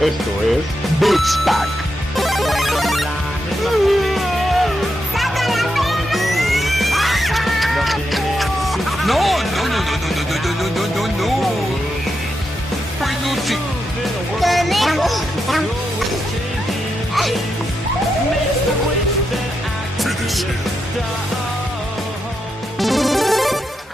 Esto es Bits Pack. No, no, no, no, no, no, no, no, no, no, no. Peluche.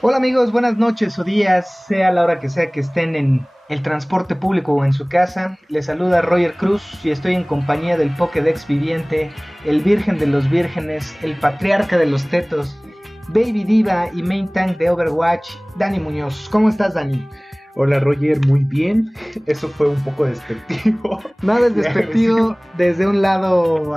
Hola amigos, buenas noches o días, sea la hora que sea que estén en el transporte público o en su casa. Les saluda Roger Cruz y estoy en compañía del Pokédex viviente, el Virgen de los Vírgenes, el Patriarca de los Tetos, Baby Diva y Main Tank de Overwatch, Dani Muñoz. ¿Cómo estás, Dani? Hola Roger, muy bien. Eso fue un poco despectivo. Nada es despectivo desde un lado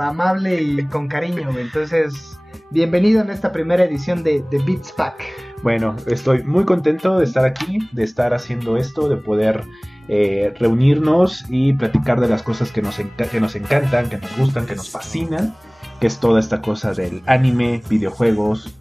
amable y con cariño. Entonces, bienvenido en esta primera edición de, de Beats Pack. Bueno, estoy muy contento de estar aquí, de estar haciendo esto, de poder eh, reunirnos y platicar de las cosas que nos, que nos encantan, que nos gustan, que nos fascinan, que es toda esta cosa del anime, videojuegos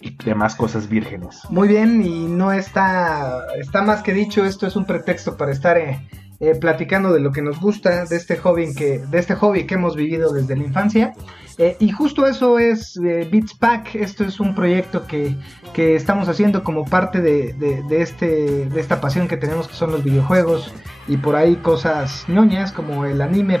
y demás cosas vírgenes. Muy bien, y no está, está más que dicho, esto es un pretexto para estar eh, eh, platicando de lo que nos gusta, de este hobby que, de este hobby que hemos vivido desde la infancia. Eh, y justo eso es eh, Beats Pack, esto es un proyecto que, que estamos haciendo como parte de, de- este, de esta pasión que tenemos que son los videojuegos y por ahí cosas ñoñas como el anime,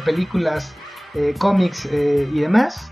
películas, cómics y demás.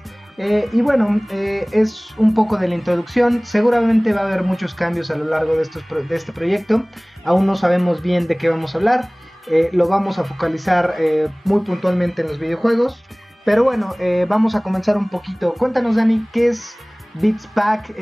Y bueno, es un poco de la introducción. Seguramente va a haber muchos cambios a lo largo de, estos de este proyecto. Aún no sabemos bien de qué vamos a hablar. Eh, lo vamos a focalizar eh, muy puntualmente en los videojuegos. Pero bueno, eh, vamos a comenzar un poquito. Cuéntanos, Dani, ¿qué es Beats Pack?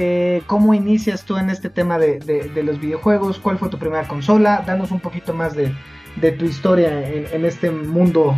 ¿Cómo inicias tú en este tema de, de- de los videojuegos? ¿Cuál fue tu primera consola? Danos un poquito más de, de tu historia en, en este mundo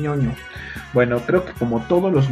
ñoño. Bueno, creo que como todos los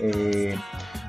eh,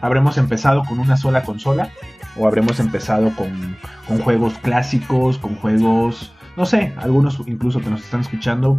habremos empezado con una sola consola o habremos empezado con, con juegos clásicos, con juegos, no sé, algunos incluso que nos están escuchando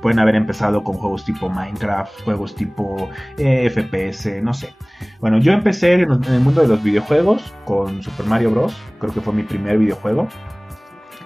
pueden haber empezado con juegos tipo Minecraft, juegos tipo eh, FPS, no sé. Bueno, yo empecé en, el mundo de los videojuegos con Super Mario Bros. Creo que fue mi primer videojuego.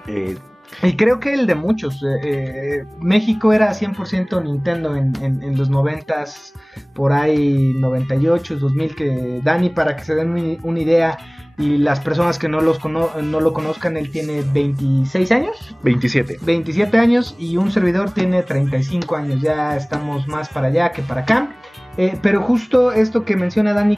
Eh, Y creo que el de muchos. eh, México era 100% Nintendo en, en- los 90s, por ahí 98, 2000, que Dani, para que se den una idea, y las personas que no, los cono- no lo conozcan, él tiene 26 años, 27. 27 años, y un servidor tiene 35 años. Ya estamos más para allá que para acá. Eh, pero justo esto que menciona Dani,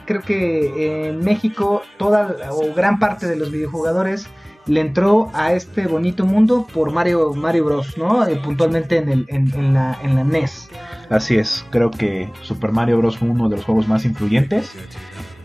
creo que en México toda o gran parte de los videojugadores le entró a este bonito mundo por Mario, Mario Bros, ¿no? Eh, puntualmente en, el, en, en la, en la NES. Así es, creo que Super Mario Bros. fue uno de los juegos más influyentes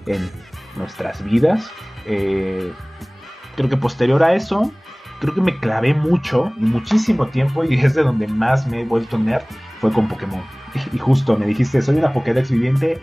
en nuestras vidas. Eh, creo que posterior a eso, creo que me clavé mucho muchísimo tiempo y es de donde más me he vuelto nerd fue con Pokémon. Y justo me dijiste, soy una Pokédex viviente.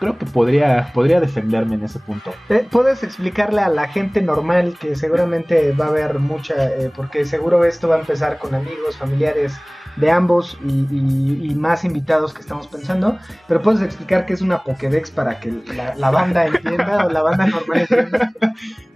Creo que podría, podría defenderme en ese punto. Eh, ¿Puedes explicarle a la gente normal que seguramente va a haber mucha, eh, porque seguro esto va a empezar con amigos, familiares de ambos y, y- y más invitados que estamos pensando, pero puedes explicar qué es una Pokédex para que la, la banda entienda o la banda normal entienda.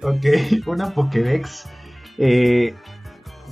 Ok, una Pokédex. Eh,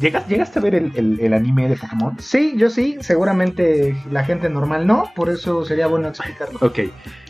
¿llegas- ¿Llegaste a ver el, el- el anime de Pokémon? Sí, yo sí, seguramente la gente normal no, por eso sería bueno explicarlo. Ok,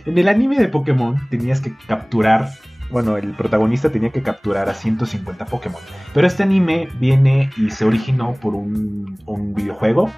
en el anime de Pokémon tenías que capturar, bueno, el protagonista tenía que capturar a 150 Pokémon. Pero este anime viene y se originó por un, un videojuego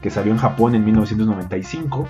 que salió en Japón en 1995.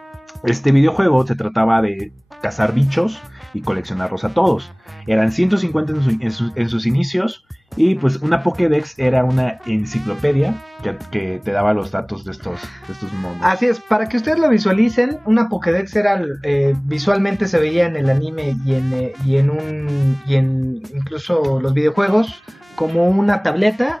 Este videojuego se trataba de cazar bichos y coleccionarlos a todos. Eran 150 en, en en sus inicios y pues una Pokédex era una enciclopedia que, te daba los datos de estos, de estos monos. Así es, para que ustedes lo visualicen, una Pokédex era eh, visualmente se veía en el anime y en, eh, y en un y en incluso los videojuegos como una tableta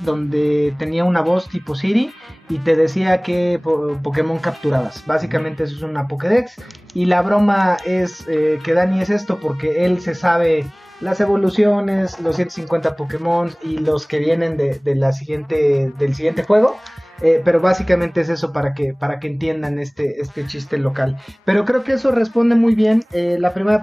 donde tenía una voz tipo Siri y te decía qué po- Pokémon capturabas. Básicamente eso es una Pokédex y la broma es eh, que Dani es esto porque él se sabe las evoluciones, los 150 Pokémon y los que vienen de, de la siguiente, del siguiente juego. Eh, pero básicamente es eso para que, para que entiendan este, este chiste local. Pero creo que eso responde muy bien eh, la primera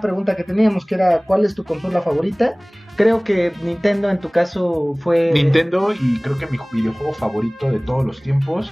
pregunta que teníamos, que era ¿cuál es tu consola favorita? Creo que Nintendo en tu caso fue... Nintendo y creo que mi videojuego favorito de todos los tiempos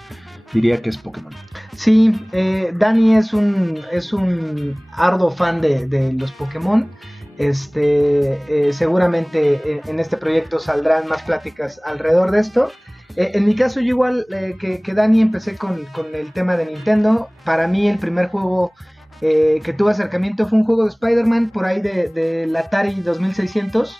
diría que es Pokémon. Sí, eh, Dani es un, es un arduo fan de, de los Pokémon. Este, eh, seguramente en este proyecto saldrán más pláticas alrededor de esto. Eh, en mi caso, yo igual eh, que, que Dani empecé con, con el tema de Nintendo. Para mí, el primer juego que tuve acercamiento fue un juego de Spider-Man por ahí de, de Atari 2600.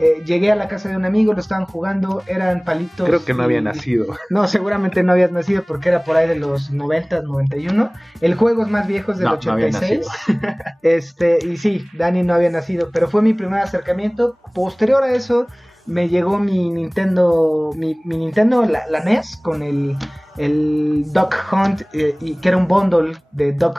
Eh, llegué a la casa de un amigo, lo estaban jugando, eran palitos. Creo que no y- había nacido. No, seguramente no habías nacido porque era por ahí de los 90, 91. El juego es más viejo, es del No, no había 86. este, y sí, Dani no había nacido, pero fue mi primer acercamiento. Posterior a eso, me llegó mi Nintendo, mi, mi Nintendo, la, la NES, con el, el Duck Hunt, eh, y que era un bundle de Duck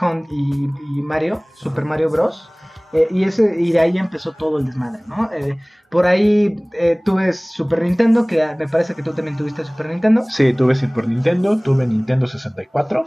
Hunt y, y Mario, Super Mario Bros. Eh, y, ese, y de ahí empezó todo el desmadre, ¿no? Eh, por ahí eh, tuve Super Nintendo, que me parece que tú también tuviste Super Nintendo. Sí, tuve Super Nintendo, tuve Nintendo 64.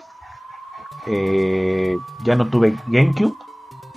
eh, ya no tuve GameCube.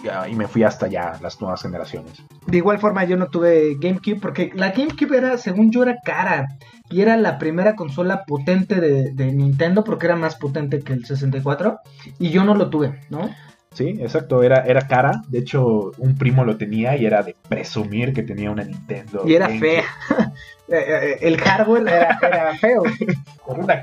ya, y me fui hasta ya las nuevas generaciones. De igual forma yo no tuve GameCube porque la GameCube era, según yo, era cara. Y era la primera consola potente de, de Nintendo porque era más potente que el 64. Y yo no lo tuve, ¿no? Sí, exacto, era, era cara. De hecho, un primo lo tenía y era de presumir que tenía una Nintendo. Y era GameCube. fea. Eh, eh, el hardware era, era feo. Con una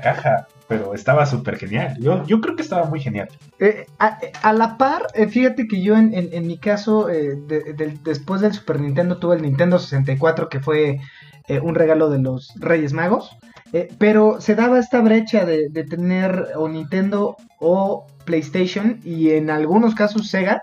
caja, pero estaba súper genial. Yo, yo creo que estaba muy genial. Eh, a, a la par, eh, fíjate que yo en, en- en mi caso, eh, de- después del Super Nintendo, tuve el Nintendo 64, que fue eh, un regalo de los Reyes Magos. Eh, pero se daba esta brecha de, de tener o Nintendo o PlayStation y en algunos casos Sega,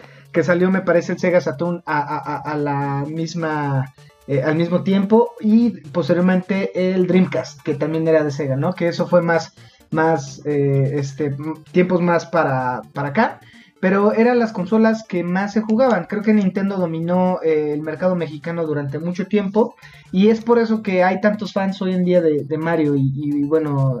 que salió me parece el Sega Saturn a, a- a- la misma... eh, al mismo tiempo y posteriormente el Dreamcast que también era de Sega no que eso fue más más eh, este tiempos más para, para acá pero eran las consolas que más se jugaban creo que Nintendo dominó eh, el mercado mexicano durante mucho tiempo y es por eso que hay tantos fans hoy en día de, Mario y, bueno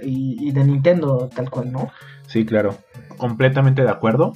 y de Nintendo tal cual no Sí, claro. Completamente de acuerdo.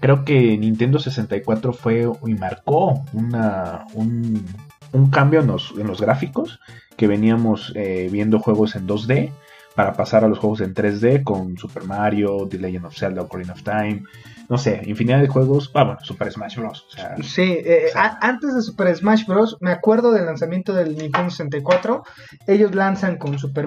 Creo que Nintendo 64 fue y marcó una, un, un cambio en los, en los gráficos, que veníamos eh, viendo juegos en 2D para pasar a los juegos en 3D con Super Mario, The Legend of Zelda, Ocarina of Time, no sé, infinidad de juegos. Ah, bueno, Super Smash Bros. O sea, Sí, eh, antes de Super Smash Bros. me acuerdo del lanzamiento del Nintendo 64. Ellos lanzan con Super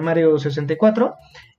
Mario 64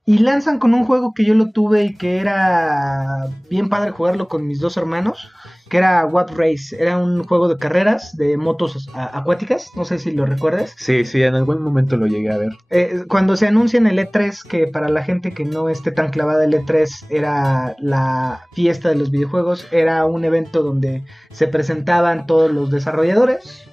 y lanzan con un juego que yo lo tuve y que era bien padre jugarlo con mis dos hermanos, que era What Race. Era un juego de carreras de motos acuáticas, no sé si lo recuerdas. sí, sí, en algún momento lo llegué a ver. Eh, cuando se anuncia en el E3, que para la gente que no esté tan clavada el E3 era la fiesta de los videojuegos, era un evento donde se presentaban todos los desarrolladores.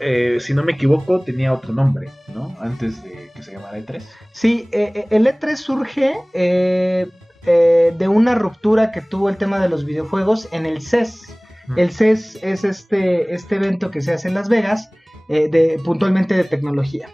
Eh, si no me equivoco, tenía otro nombre, ¿no? Antes de que se llamara E E3. Sí, eh, el E3 surge eh, eh, de una ruptura que tuvo el tema de los videojuegos en el CES. El CES es este, este evento que se hace en Las Vegas, eh, de, puntualmente de tecnología.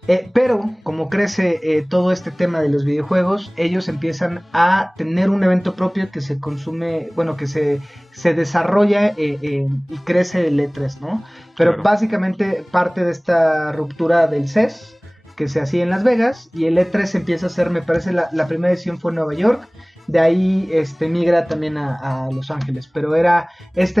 Eh, pero como crece eh, todo este tema de los videojuegos, ellos empiezan a tener un evento propio que se consume, bueno, que se, se desarrolla eh, y crece el E3, ¿no? Pero Claro. básicamente parte de esta ruptura del CES que se hacía en Las Vegas y el E3 empieza a ser, me parece, la, la primera edición fue en Nueva York, de ahí este, migra también a, Los Ángeles, pero era este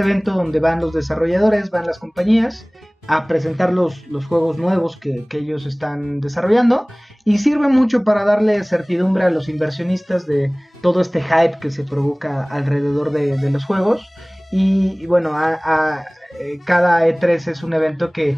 evento donde van los desarrolladores, van las compañías a presentar los, los juegos nuevos que, que ellos están desarrollando. Y sirve mucho para darle certidumbre a los inversionistas de todo este hype que se provoca alrededor de, de los juegos. Y, bueno, a- eh, cada E3 es un evento que,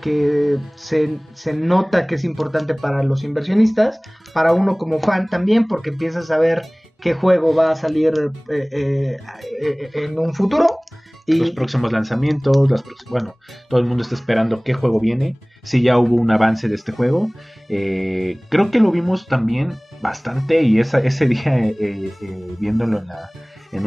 que, se, se nota que es importante para los inversionistas, para uno como fan también, porque empiezas a ver qué juego va a salir eh, eh, en un futuro. los Y próximos lanzamientos, bueno, todo el mundo está esperando qué juego viene, si ya hubo un avance de este juego. Eh, creo que lo vimos también bastante y esa, ese día eh, eh, viéndolo en, la, en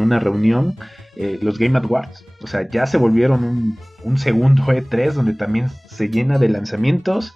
una reunión, eh, los Game Awards, o sea, ya se volvieron un, un segundo E3 donde también se llena de lanzamientos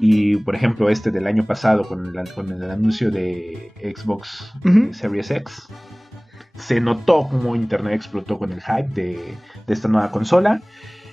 Y por ejemplo, este del año pasado con el, con el anuncio de Xbox. Series X, se notó como Internet explotó con el hype de, de esta nueva consola.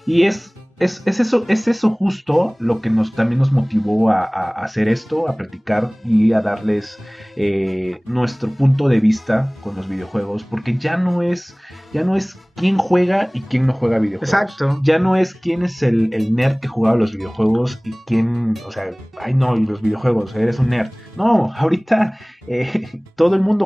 Y es, es, es eso, es eso justo lo que nos, también nos motivó a, a hacer esto, a practicar y a darles eh, nuestro punto de vista con los videojuegos. Porque ya no es, ya no es quién juega y quién no juega videojuegos. Exacto. Ya no es quién es el, el nerd que jugaba los videojuegos y quién, o sea, ay no, y los videojuegos, eres un nerd. No, ahorita eh, todo el mundo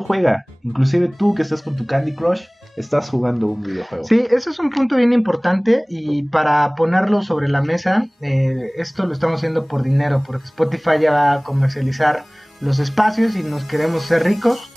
juega, inclusive tú que estás con tu Candy Crush, estás jugando un videojuego. Sí, ese es un punto bien importante y para ponerlo sobre la mesa, eh, esto lo estamos haciendo por dinero, porque Spotify ya va a comercializar los espacios y nos queremos ser ricos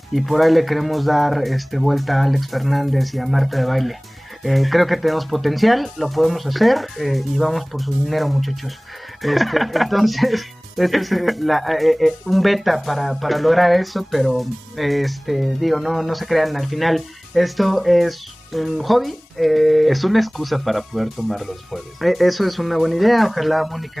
y por ahí le queremos dar este vuelta a Alex Fernández y a Marta de Baile. Eh, creo que tenemos potencial, lo podemos hacer eh, y vamos por su dinero, muchachos. Este, entonces, este es eh, la- eh, eh, un beta para, para lograr eso, pero este digo, no, no se crean, al final esto es un hobby. eh, Es una excusa para poder tomar los jueves. Eso es una buena idea, ojalá Mónica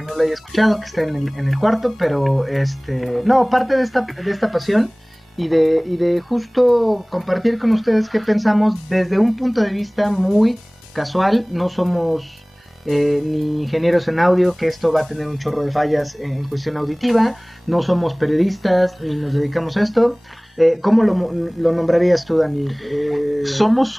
no lo haya escuchado, que está en el, en el cuarto, pero este, no, parte de esta, de esta pasión y de, y de justo compartir con ustedes qué pensamos desde un punto de vista muy casual, no somos eh, ni ingenieros en audio, que esto va a tener un chorro de fallas en cuestión auditiva, no somos periodistas ni nos dedicamos a esto. Eh, ¿Cómo lo, lo nombrarías tú, Dani? Eh, Somos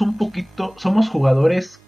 un poquito, somos jugadores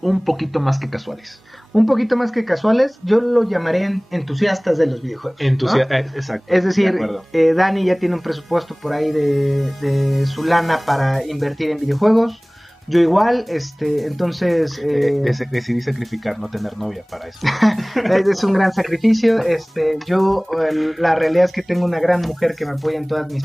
un poquito más que casuales. un poquito más que casuales, yo lo llamaré en- entusiastas de los videojuegos. ¿no? Entusia- eh, exacto. Es de decir, eh, Dani ya tiene un presupuesto por ahí de, de su lana para invertir en videojuegos. Yo igual, este, entonces Eh, eh, dec- decidí sacrificar no tener novia para eso. es un gran sacrificio. Este, yo eh, la realidad es que tengo una gran mujer que me apoya en todas mis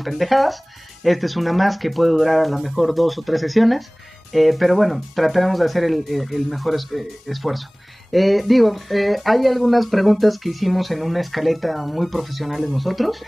pendejadas. Esta es una más que puede durar a lo mejor dos o tres sesiones. Eh, pero bueno, trataremos de hacer el, el- el mejor es- eh, esfuerzo. Eh, digo, eh, hay algunas preguntas que hicimos en una escaleta muy profesionales nosotros.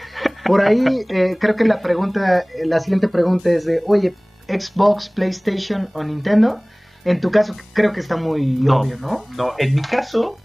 Por ahí eh, creo que la pregunta, eh, la siguiente pregunta es de, oye, Xbox, PlayStation o Nintendo. En tu caso creo que está muy No. obvio, ¿no? No, en mi caso,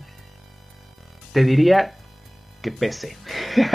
te diría que PC.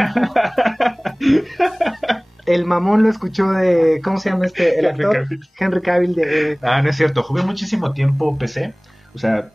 El mamón lo escuchó de, ¿cómo se llama este? El Henry actor. Cavill. Henry Cavill de... Ah, no es cierto. Jugué muchísimo tiempo PC. O sea,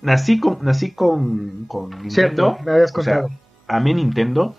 nací con, nací con, con Nintendo. Cierto, me habías O sea, contado. amé Nintendo.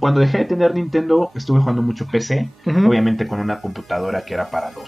Cuando dejé de tener Nintendo, estuve jugando mucho PC. Obviamente con una computadora que era para los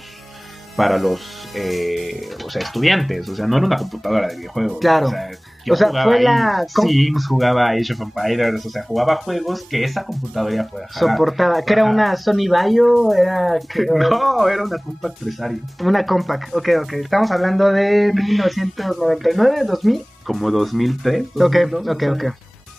para los eh, o sea estudiantes o sea no era una computadora de videojuegos Claro. o sea, yo O sea, jugaba fue la-. Sims jugaba Age of Empires o sea jugaba juegos que esa computadora podía. Soportaba, que era una Sony Vaio, era no era una compa empresario una compact, ok, ok, estamos hablando de 1999, 2000, como 2003 ok, 2002, ok, o ok, sea.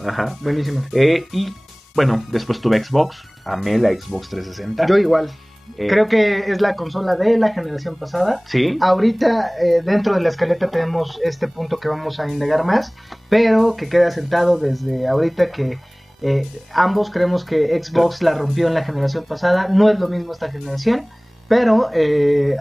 ajá buenísimo. Eh, y bueno después tuve Xbox amé la Xbox 360 Yo igual, Eh, creo que es la consola de la generación pasada. sí Ahorita eh, dentro de la escaleta tenemos este punto que vamos a indagar más, pero que queda sentado desde ahorita que eh, ambos creemos que Xbox la rompió en la generación pasada, no es lo mismo esta generación, pero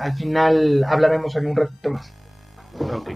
al final hablaremos en un ratito más. ok.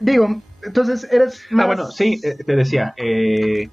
Digo, entonces eres más... Ah, bueno, sí, te decía. eh,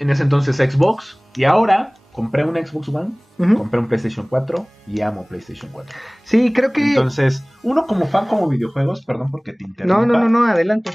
en ese entonces Xbox. Y ahora compré un Xbox One, compré un PlayStation 4 y amo PlayStation 4. Sí, creo que... Entonces, uno como fan como videojuegos, perdón porque te interrumpa, no, no, no, no, adelante.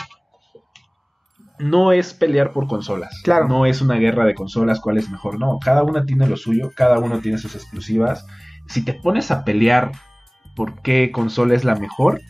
no es pelear por consolas. Claro. No es una guerra de consolas, cuál es mejor. No, cada una tiene lo suyo, cada uno tiene sus exclusivas. Si te pones a pelear por qué consola es la mejor,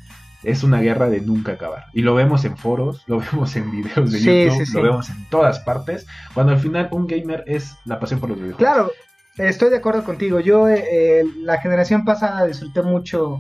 es una guerra de nunca acabar. Y lo vemos en foros, lo vemos en videos de Sí, YouTube, sí, sí. lo vemos en todas partes. Cuando al final un gamer es la pasión por los videojuegos. Claro, estoy de acuerdo contigo. Yo eh, eh, la generación pasada disfruté mucho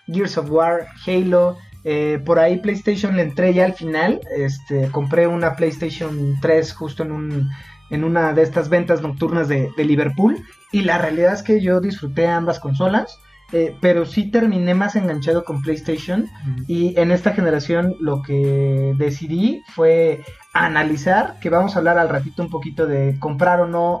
Gears of War, Halo. eh, por ahí PlayStation le entré ya al final. Este, compré una PlayStation 3 justo en un en una de estas ventas nocturnas de, de Liverpool. Y la realidad es que yo disfruté ambas consolas. Eh, pero sí terminé más enganchado con PlayStation. Y en esta generación lo que decidí fue analizar, que vamos a hablar al ratito un poquito de comprar o no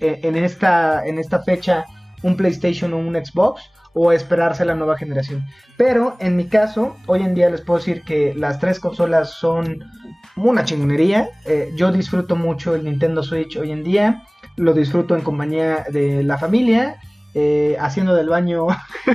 eh, en, esta, en esta fecha un PlayStation o un Xbox o esperarse a la nueva generación. Pero en mi caso, hoy en día les puedo decir que las tres consolas son una chingonería. Eh, yo disfruto mucho el Nintendo Switch hoy en día. Lo disfruto en compañía de la familia. Eh, haciendo del baño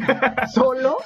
solo.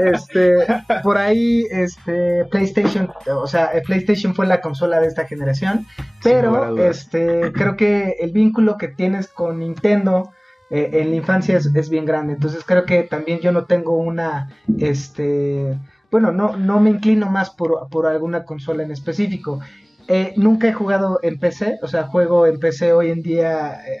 Este, por ahí, este, PlayStation, o sea, eh, PlayStation fue la consola de esta generación. Pero, este, creo que el vínculo que tienes con Nintendo eh, en la infancia es, es bien grande. Entonces creo que también yo no tengo una, este, bueno, no, no me inclino más por, por alguna consola en específico. Eh, nunca he jugado en PC, o sea, juego en PC hoy en día eh,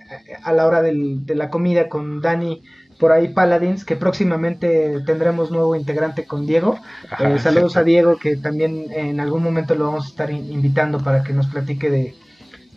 a la hora del- de la comida con Dani, por ahí Paladins, que próximamente tendremos nuevo integrante con Diego. Ajá, Eh, saludos a Diego, que también en algún momento lo vamos a estar in- invitando para que nos platique de,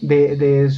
de, de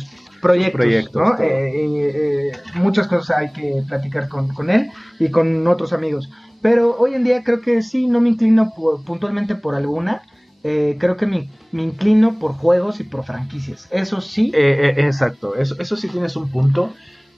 proyectos. proyectos, ¿no? Eh, eh, eh, muchas cosas hay que platicar con, con él y con otros amigos. Pero hoy en día creo que sí, no me inclino por- puntualmente por alguna. Eh, creo que me, me inclino por juegos y por franquicias. Eso sí. Eh, eh, exacto, eso, eso sí tienes un punto.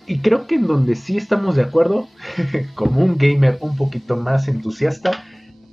Y creo que en donde sí estamos de acuerdo, como un gamer un poquito más entusiasta,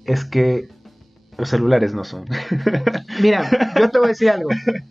es que los celulares no son. Mira, yo te voy a decir algo.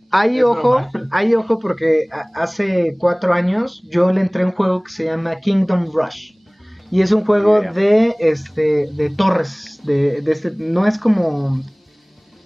Hay Es ojo, broma. hay ojo porque hace cuatro años yo le entré a un juego que se llama Kingdom Rush. Y es un juego Yeah. de este de torres. De, de este. No es como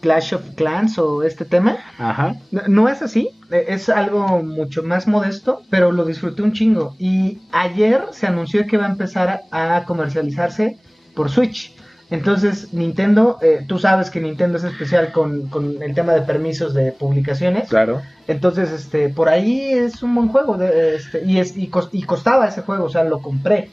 Clash of Clans o este tema. Ajá. No, no es así. eh, Es algo mucho más modesto. Pero lo disfruté un chingo. Y ayer se anunció que va a empezar a, comercializarse por Switch. Entonces, Nintendo, eh, tú sabes que Nintendo es especial con, con el tema de permisos de publicaciones. Claro. Entonces, este, por ahí es un buen juego. de- este, y, es, y costaba ese juego, o sea, lo compré.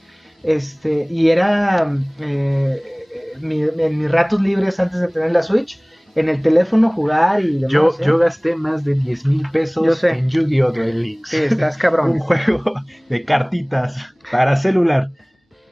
Este, y era eh, mi- en mis ratos libres antes de tener la Switch, en el teléfono jugar y demás. Yo, ¿eh? yo gasté más de 10 mil pesos en Yu-Gi-Oh! Duel Links. Sí, estás cabrón. un juego de cartitas para celular.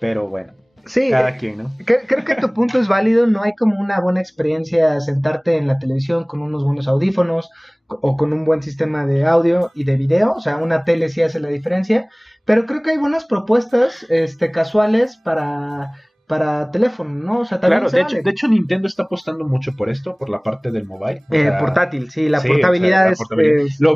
Pero bueno, Sí, cada quien, ¿no? cre- creo que tu punto es válido. No hay como una buena experiencia sentarte en la televisión con unos buenos audífonos o con un buen sistema de audio y de video. O sea, una tele sí hace la diferencia. Pero creo que hay buenas propuestas este, casuales para, para teléfono, ¿no? O sea, también Claro, se de vale. hecho, de hecho Nintendo está apostando mucho por esto, por la parte del mobile. Eh, sea, portátil, sí, la sí, portabilidad o sea, la es. portabilidad. es- Lo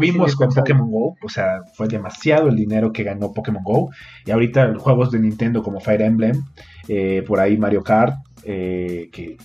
vimos con. Pokémon Go, o sea, fue demasiado el dinero que ganó Pokémon Go. Y ahorita los juegos de Nintendo como Fire Emblem, eh, por ahí Mario Kart, eh, que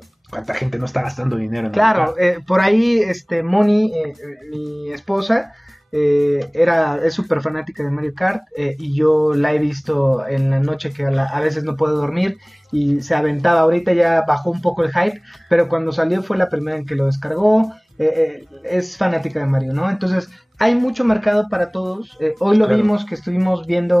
cuánta gente no está gastando dinero en Claro, eh, por ahí, este, Moni, eh, eh, mi esposa, eh, era, es súper fanática de Mario Kart eh, y yo la he visto en la noche que a, la- a veces no puedo dormir y se aventaba. Ahorita ya bajó un poco el hype, pero cuando salió fue la primera en que lo descargó. eh, eh, es fanática de Mario, ¿no? Entonces, hay mucho mercado para todos. Hoy lo Claro. vimos que estuvimos viendo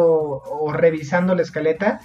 o revisando la escaleta.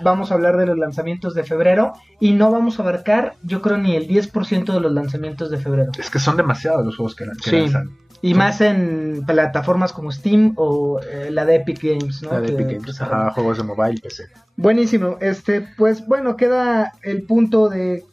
Vamos a hablar de los lanzamientos de febrero y no vamos a abarcar, yo creo, ni el 10% de los lanzamientos de febrero. Es que son demasiados los juegos que, que Sí. lanzan. Y más en plataformas como Steam o eh, la de Epic Games, ¿no? La de Que- Epic Games, ajá, juegos de mobile y PC. Buenísimo. Este, pues bueno, queda el punto de.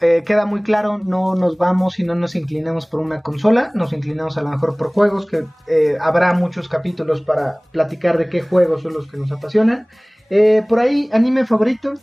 eh, queda muy claro, no nos vamos y no nos inclinamos por una consola, nos inclinamos a lo mejor por juegos, que eh, habrá muchos capítulos para platicar de qué juegos son los que nos apasionan. Eh, por ahí, anime favorito.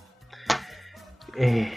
Eh,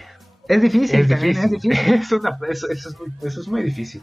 Es difícil, es también, difícil. es difícil. Es eso, eso es muy, eso es muy difícil.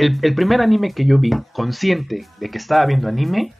El, el primer anime que yo vi, consciente de que estaba viendo anime,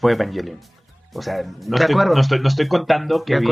fue Evangelion. O sea, no, estoy, no, estoy, no estoy contando que vi,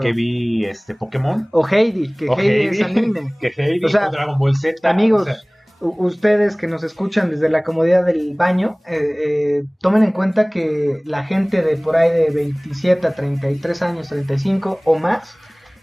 que, vi este Pokémon. O Heidi, que o Heidi, es anime. que Heidi, O sea, o Dragon Ball Z. Amigos, o sea, u- ustedes que nos escuchan desde la comodidad del baño, eh, eh, tomen en cuenta que la gente de por ahí de 27 a 33 años, 35 o más,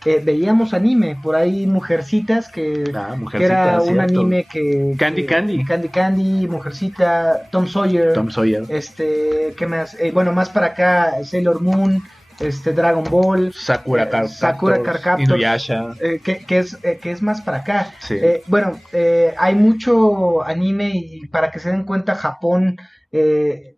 eh, veíamos anime, por ahí Mujercitas, que, ah, que era un cierto. anime que... Candy que- Candy. Candy Candy, Mujercita, Tom Sawyer, Tom Sawyer. este, ¿qué más? Eh, bueno, más para acá, Sailor Moon, este, Dragon Ball, Sakura eh, Card Sakura Captors. Inuyasha. eh, que, que es, eh, que es más para acá. Sí. Eh, bueno, eh, hay mucho anime y para que se den cuenta, Japón eh,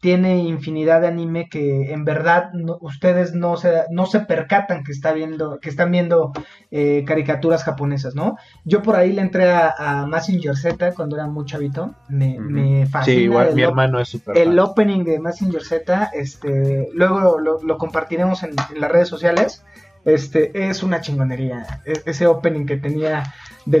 tiene infinidad de anime que en verdad no- ustedes no se, no se percatan que, está viendo, que están viendo eh, caricaturas japonesas, ¿no? Yo por ahí le entré a, a Mazinger Z cuando era muy chavito, me, Ujú. me fascina. sí, igual mi hermano es súper el fan. opening de Mazinger Z, este, luego lo, lo compartiremos en, en las redes sociales. Este, es una chingonería. E- ese opening que tenía de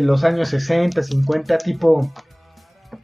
los años 60, 50, tipo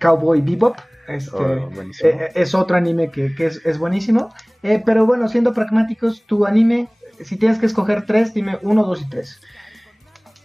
Cowboy Bebop. Este, Oh, buenísimo. eh, es otro anime que, que es, es buenísimo. Eh, pero bueno, siendo pragmáticos, tu anime, si tienes que escoger tres, dime uno, dos y tres.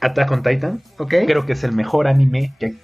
Attack on Titan. ¿Ok? Creo que es el mejor anime que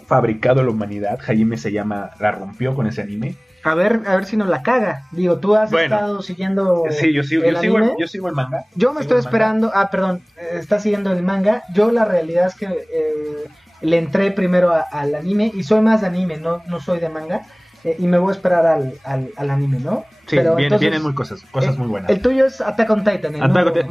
ha fabricado la humanidad. Jaime se llama, la rompió con ese anime. A ver, a ver si nos la caga. Digo, tú has Bueno. estado siguiendo. Sí, yo sigo, el yo sigo, el, yo sigo el manga. Yo me sigo estoy esperando. Ah, perdón, eh, está siguiendo el manga. Yo la realidad es que eh, le entré primero a- al anime y soy más de anime, no, no soy de manga. eh, y me voy a esperar al, al, al anime, ¿no? Sí, Pero viene- entonces, vienen muy cosas, cosas eh, muy buenas. El tuyo es Attack on Titan. el Attack número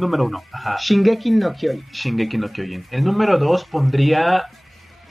número uno. Ajá. Shingeki no Kyojin. Shingeki no Kyojin. El número dos pondría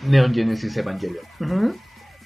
Neon Genesis Evangelion.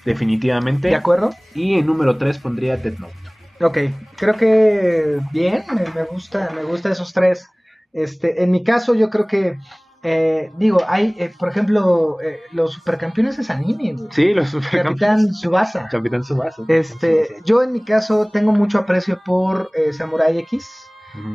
Definitivamente. ¿De acuerdo? Y en número tres pondría Death Note. Ok, creo que bien, me, me gusta, me gusta esos tres. Este, en mi caso, yo creo que eh, digo, hay, eh, por ejemplo, eh, los supercampeones es anime, güey. Sí, los Capitán Subasa. Capitán Subasa. Este, yo en mi caso tengo mucho aprecio por eh, Samurai X.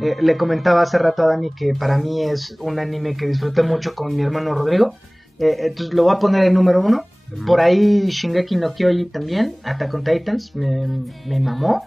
Eh, le comentaba hace rato a Dani que para mí es un anime que disfruté mucho con mi hermano Rodrigo. Eh, entonces lo voy a poner en número uno. Por ahí Shingeki no Kyojin también, Attack on Titans, me, me mamó.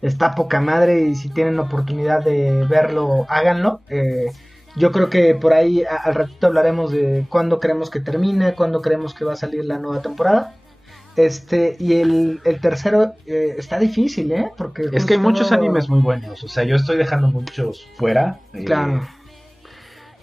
Está poca madre y si tienen oportunidad de verlo, háganlo. Eh, yo creo que por ahí a- al ratito hablaremos de cuándo creemos que termina, cuándo creemos que va a salir la nueva temporada. Este, y el, el tercero eh, está difícil, ¿eh? Porque Es que hay muchos animes muy buenos. O sea, yo estoy dejando muchos fuera. eh, Claro.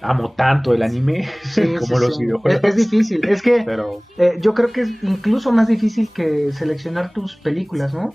Amo tanto el anime Sí, como sí, los sí. videojuegos. Es, es difícil, es que Pero eh, yo creo que es incluso más difícil que seleccionar tus películas, ¿no?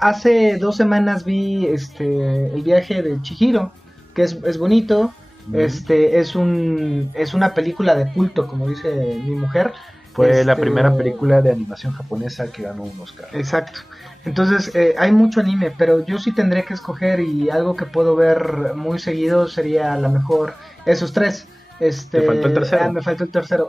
Hace dos semanas vi este el viaje de Chihiro, que es, es bonito, este es un es una película de culto, como dice mi mujer. fue la Este, primera película de animación japonesa que ganó un Oscar. Exacto. Entonces, eh, hay mucho anime, pero yo sí tendré que escoger y algo que puedo ver muy seguido sería a lo mejor esos tres. Este, Te faltó el tercero. ah, me faltó el tercero,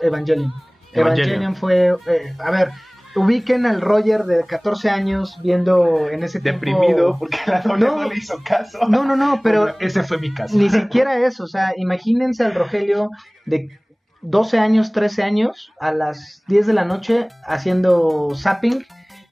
Evangelion. Evangelion. Evangelion, fue, eh, a ver, ubiquen al Roger de 14 años viendo en ese tiempo... Deprimido porque la novia no, No. le hizo caso. No, no, no, pero Bueno, ese fue mi caso. ni siquiera eso, o sea, imagínense al Rogelio de 12 años, 13 años, a las 10 de la noche haciendo zapping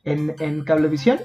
en, en Cablevisión.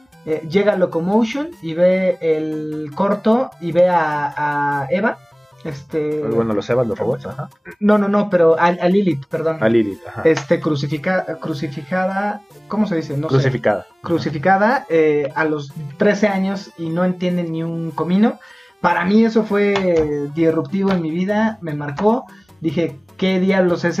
Eh, llega a Locomotion y ve el corto y ve a, a Eva. Este, Bueno, los Evas, los robots, ajá. no, no, no, pero a, a Lilith, perdón. A Lilith, ajá. Este, crucifica, crucificada, ¿cómo se dice? No sé Crucificada. crucificada eh, a los 13 años y no entiende ni un comino. Para mí eso fue disruptivo en mi vida, me marcó. Dije, ¿qué diablos es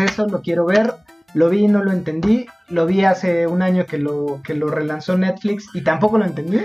eso? Lo quiero ver. Lo vi, no lo entendí. Lo vi hace un año que lo, que lo relanzó Netflix y tampoco lo entendí.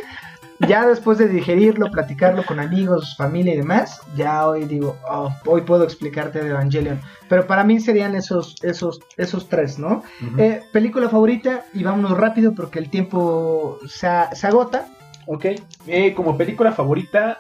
Ya después de digerirlo, platicarlo con amigos, familia y demás, ya hoy digo, oh, hoy puedo explicarte de Evangelion. Pero para mí serían esos, esos, esos tres, ¿no? Eh, película favorita, y vámonos rápido porque el tiempo se, se agota. Ok. Eh, como película favorita,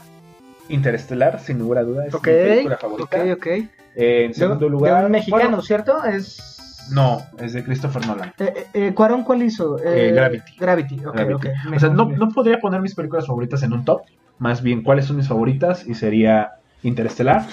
Interestelar, sin lugar a dudas. Es Ok, mi película favorita. ok, ok. Eh, en segundo de lugar. un mexicano, bueno, ¿cierto? Es. No, es de Christopher Nolan. Eh, eh, eh, ¿Cuarón cuál hizo? Eh, Gravity. Gravity, ok, Gravity. ok. me O sea, no, no podría poner mis películas favoritas en un top. Más bien, ¿cuáles son mis favoritas? Y sería Interestelar,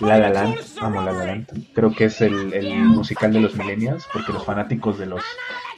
La La Land. Amo La La Land. Creo que es el, el musical de los millennials, porque los fanáticos de los,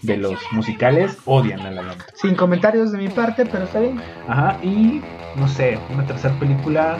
de los musicales odian La La Land. Sin comentarios de mi parte, pero está bien. Ajá, y no sé, una tercera película,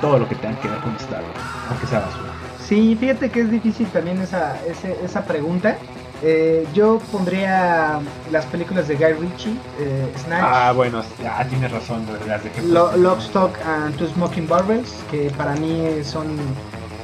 todo lo que tenga que ver con Star Wars, aunque sea basura. Sí, fíjate que es difícil también esa, ese- esa pregunta. Eh, yo pondría las películas de Guy Ritchie, eh, Snatch, Ah, bueno, ya tienes razón, las de Lo- Lock, Stock and Two Smoking Barrels, que para mí son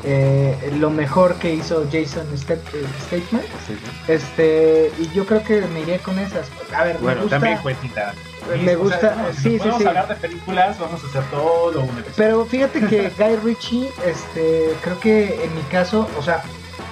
eh, lo mejor que hizo Jason Stat- eh. Sí. Este, y yo creo que me iría con esas. A ver, Bueno, me gusta, también Quentin Tarantino. me O gusta- sea, sí, sí, podemos sí. hablar de películas, vamos a hacer todo un episodio. Pero fíjate que Guy Ritchie, este, creo que en mi caso, o sea,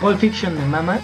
Pulp Fiction me mama.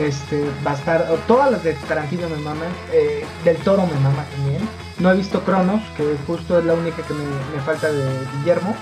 Este, va a estar, o todas las de Tarantino me maman, eh, del Toro me mama también. No he visto Cronos, que justo es la única que me, me falta de Guillermo.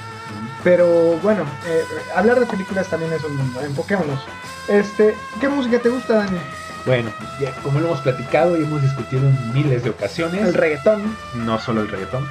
Pero bueno, eh, hablar de películas también es un mundo, enfoquémonos. Este, ¿qué música te gusta, Dani? Bueno, ya, como lo hemos platicado y hemos discutido en miles de ocasiones, El reggaetón. no solo el reggaetón.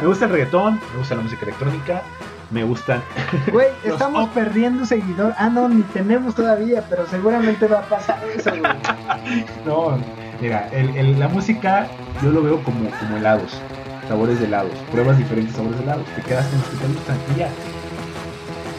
me gusta el reggaetón, me gusta la música electrónica, me gustan. Güey, estamos op- perdiendo seguidor. Ah, no, ni tenemos todavía, pero seguramente va a pasar eso, güey. No, mira, el- el- la música yo lo veo como, como helados, sabores de helados, pruebas diferentes sabores de helados, te quedas con los que te gustan y ya.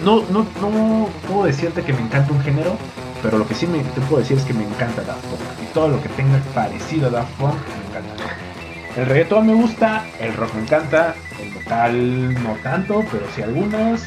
No, no, no puedo decirte que me encanta un género, pero lo que sí me, te puedo decir es que me encanta Daft Punk. Y todo lo que tenga parecido a Daft Punk me encanta. El reggaetón me gusta, el rock me encanta, el metal no tanto, pero sí algunos,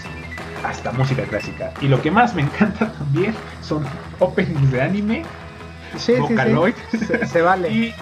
hasta música clásica. Y lo que más me encanta también son openings de anime Sí, sí, Vocaloid. sí. Se, se vale. y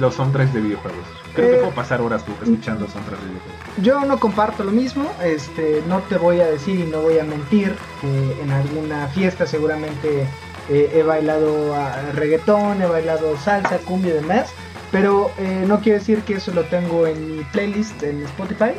los soundtracks de videojuegos. Creo que Eh, puedo pasar horas tú escuchando soundtracks de videojuegos. Yo no comparto lo mismo, este, no te voy a decir y no voy a mentir que en alguna fiesta seguramente eh, he bailado a reggaetón, he bailado salsa, cumbia y demás, pero eh, no quiere decir que eso lo tengo en mi playlist en Spotify.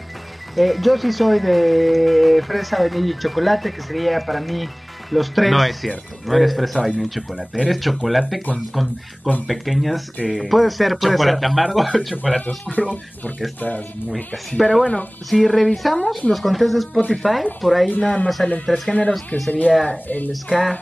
Eh, yo sí soy de fresa, vainilla y chocolate, que sería para mí los tres. No es cierto, no eres Eh, fresa, vainilla y chocolate. Eres chocolate con, con, con pequeñas. eh, Puede ser, puede chocolate ser. amargo, chocolate oscuro, porque estás muy casi. Pero bueno, si revisamos los conteos de Spotify, por ahí nada más salen tres géneros, que sería el ska,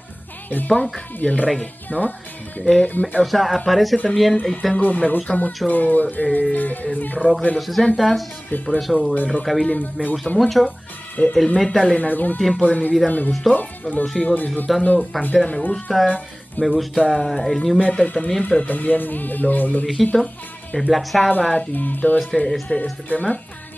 el punk y el reggae, ¿no? Eh, o sea, aparece también, y tengo, me gusta mucho eh, el rock de los 60s, que por eso el rockabilly me gusta mucho. Eh, el metal en algún tiempo de mi vida me gustó, lo sigo disfrutando. Pantera me gusta, me gusta el new metal también, pero también lo, lo viejito, el Black Sabbath y todo este, este, este tema.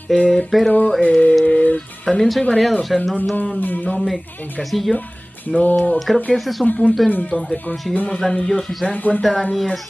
Pero también soy variado, o sea, no, no, no me encasillo. No, creo que ese es un punto en donde coincidimos Dani y yo. Si se dan cuenta, Dani es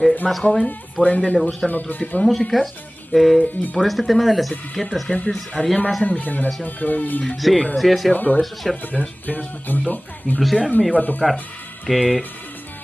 eh, más joven, por ende le gustan otro tipo de músicas. eh, y por este tema de las etiquetas, que antes había más en mi generación que hoy. Sí, creo, sí es cierto, ¿no? eso es cierto, tienes, tienes un punto. Inclusive a mí me iba a tocar que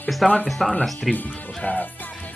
estaban, estaban las tribus, o sea,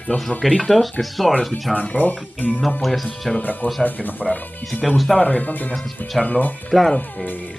los rockeritos que solo escuchaban rock y no podías escuchar otra cosa que no fuera rock. Y si te gustaba reggaetón tenías que escucharlo, Claro. eh,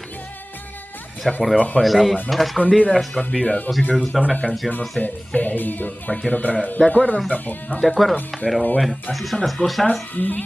o sea, por debajo del sí, agua, ¿no? a A escondidas. escondidas. O si te gustaba una canción, no sé, Faye o cualquier otra. De acuerdo. pop, ¿no? De acuerdo. Pero bueno, así son las cosas y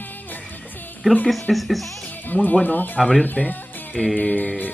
creo que es, es- es muy bueno abrirte eh,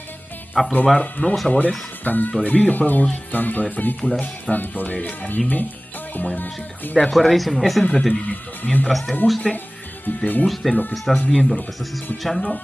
a probar nuevos sabores, tanto de videojuegos, tanto de películas, tanto de anime como de música. De acuerdísimo. Es entretenimiento. Mientras te guste y te guste lo que estás viendo, lo que estás escuchando,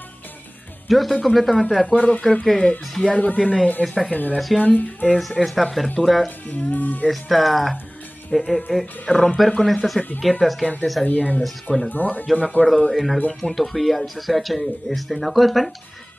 Yo estoy completamente de acuerdo. Creo que si algo tiene esta generación es esta apertura y esta eh, eh, eh, romper con estas etiquetas que antes había en las escuelas, ¿no? Yo me acuerdo en algún punto fui al CCH este, en Naucalpan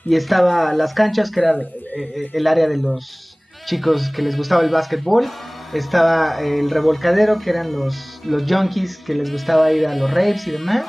y estaba las canchas que era el área de los chicos que les gustaba el básquetbol. Estaba el revolcadero que eran los, los junkies que les gustaba ir a los raves y demás.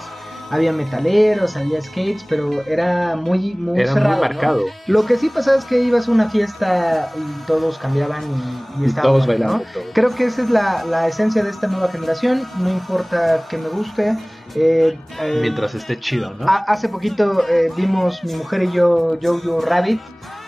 Había metaleros, había skates, pero era muy, muy era cerrado. muy ¿no? marcado. Lo que sí pasaba es que ibas a una fiesta y todos cambiaban y, y Y estaban todos bueno, ¿no? Creo que esa es la, la esencia de esta nueva generación. No importa que me guste. eh, eh, Mientras esté chido, ¿no? ha- hace poquito eh, vimos mi mujer y yo Jojo Rabbit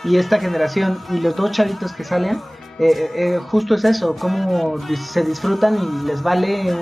y esta generación y los dos chavitos que salen. eh, justo es eso, cómo se disfrutan y les vale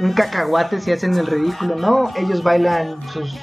un cacahuate si hacen el ridículo, ¿no? Ellos bailan sus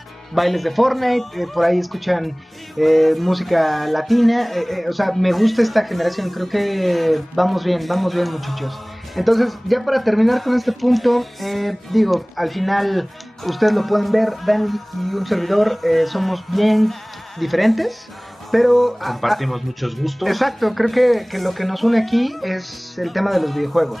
bailes de Fortnite, eh, por ahí escuchan eh, música latina, eh, eh, o sea, me gusta esta generación, creo que vamos bien, vamos bien muchachos. Entonces, ya para terminar con este punto, eh, digo, al final ustedes lo pueden ver, Dani y un servidor eh, somos bien diferentes, pero... a- a- Compartimos muchos gustos. Exacto, creo que, que lo que nos une aquí es el tema de los videojuegos.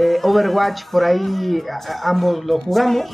Eh, Overwatch, por ahí a- a- ambos lo jugamos.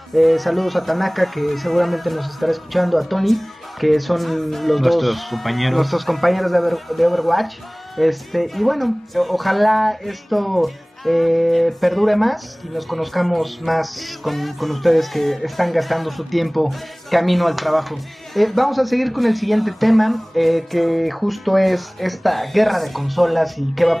Eh, saludos a Tanaka, que seguramente nos estará escuchando, a Tony, que son los Nuestros dos compañeros. nuestros compañeros de, Over- de Overwatch. Este, y bueno, ojalá esto eh, perdure más y nos conozcamos más con, con ustedes que están gastando su tiempo camino al trabajo. Eh, vamos a seguir con el siguiente tema, eh, que justo es esta guerra de consolas y qué va a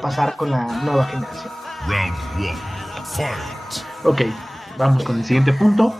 pasar con la nueva generación. Round one. Fight. Ok, vamos con el siguiente punto.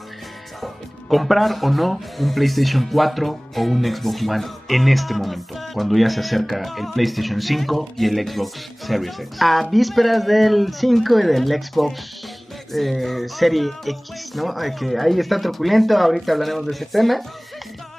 Comprar o no un PlayStation 4 o un Xbox One en este momento, cuando ya se acerca el PlayStation 5 y el Xbox Series X. A vísperas del 5 y del Xbox eh, Serie X, ¿no? Que ahí está truculento, ahorita hablaremos de ese tema.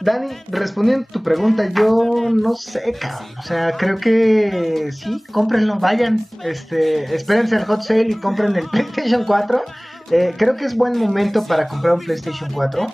Dani, respondiendo a tu pregunta, yo no sé, cabrón. O sea, creo que sí, cómprenlo, vayan. Este, espérense al hot sale y compren el PlayStation 4. Eh, creo que es buen momento para comprar un PlayStation 4.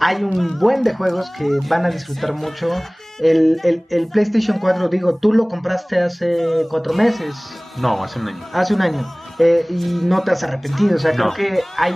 Hay un buen de juegos que van a disfrutar mucho. El, el- el PlayStation 4, digo, tú lo compraste hace cuatro meses, No, hace un año. hace un año, eh, y no te has arrepentido. O sea, No. creo que hay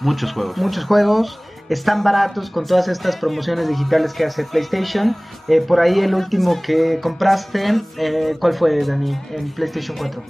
Muchos juegos. muchos juegos. Están baratos con todas estas promociones digitales que hace PlayStation. Eh, por ahí el último que compraste, eh, ¿cuál fue, Dani? En PlayStation 4.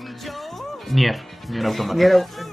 Nier. Nier Automata.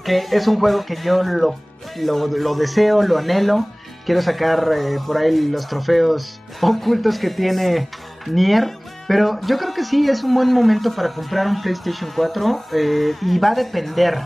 Que es un juego que yo lo, lo, lo deseo, lo anhelo. Quiero sacar eh, por ahí los trofeos ocultos que tiene Nier. Pero yo creo que sí es un buen momento para comprar un PlayStation 4 eh, y va a depender.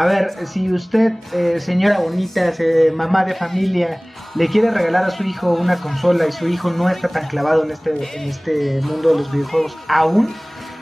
A ver, si usted, eh, señora bonita, mamá de familia, le quiere regalar a su hijo una consola y su hijo no está tan clavado en este, en este mundo de los videojuegos aún,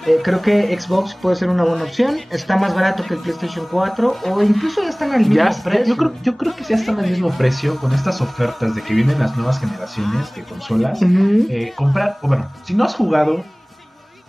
eh, creo que Xbox puede ser una buena opción. Está más barato que el PlayStation 4 o incluso ya están al mismo Ya, precio. yo, creo, yo creo que ya están al mismo precio con estas ofertas de que vienen las nuevas generaciones de consolas. Eh, comprar, o bueno, si no has jugado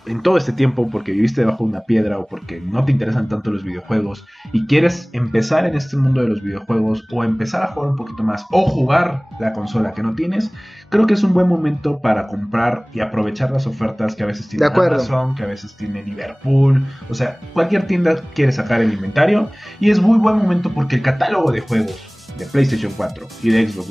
en todo este tiempo porque viviste debajo de una piedra o porque no te interesan tanto los videojuegos y quieres empezar en este mundo de los videojuegos o empezar a jugar un poquito más o jugar la consola que no tienes, creo que es un buen momento para comprar y aprovechar las ofertas que a veces tiene. Amazon, que a veces tiene Liverpool, o sea, cualquier tienda quiere sacar el inventario y es muy buen momento porque el catálogo de juegos de PlayStation 4 y de Xbox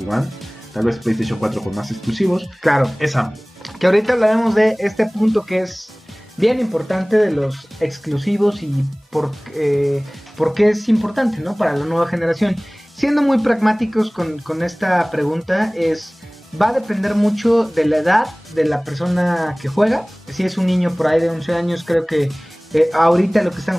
One, tal vez PlayStation 4 con más exclusivos, Claro. es amplio. Que ahorita hablaremos de este punto que es bien importante de los exclusivos y por, eh, por qué es importante, ¿no? Para la nueva generación. Siendo muy pragmáticos con, con esta pregunta, es va a depender mucho de la edad de la persona que juega. Si es un niño por ahí de 11 años, creo que eh, ahorita lo que están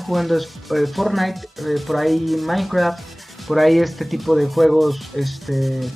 jugando es eh, Fortnite, por ahí Minecraft, por ahí este tipo de juegos, este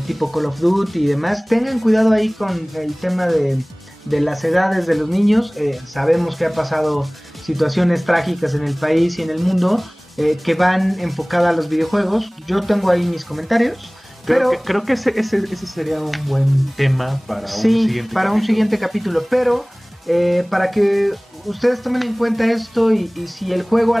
tipo Call of Duty y demás. Tengan cuidado ahí con el tema de, de las edades de los niños. Eh, sabemos que ha pasado situaciones trágicas en el país y en el mundo eh, que van enfocadas a los videojuegos. Yo tengo ahí mis comentarios. Creo Pero que, creo que ese, ese, ese sería un buen tema para sí, un siguiente para un capítulo. siguiente capítulo. Pero eh, para que ustedes tomen en cuenta esto y, y si el juego a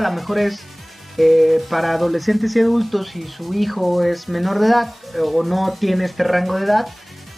lo mejor es eh, para adolescentes y adultos y su hijo es menor de edad eh, o no tiene este rango de edad,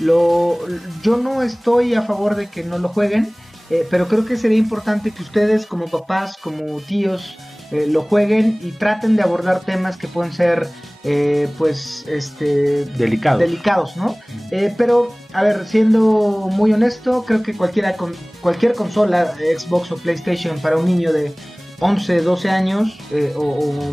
lo, yo no estoy a favor de que no lo jueguen, eh, pero creo que sería importante que ustedes como papás, como tíos, eh, lo jueguen y traten de abordar temas que pueden ser eh, pues este Delicado. delicados, ¿no? Eh, pero, a ver, siendo muy honesto, creo que cualquiera con, cualquier consola, Xbox o PlayStation, para un niño de 11, 12 años o, o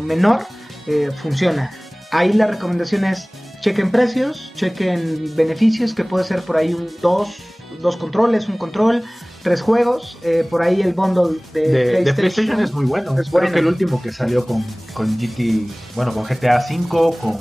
menor, eh, funciona. Ahí la recomendación es chequen precios, chequen beneficios, que puede ser por ahí un dos, dos controles, un control, tres juegos, eh, por ahí el bundle de, de, de PlayStation. PlayStation es muy bueno. Es Creo bueno. que el último que salió con, con GT, bueno, con GTA V, con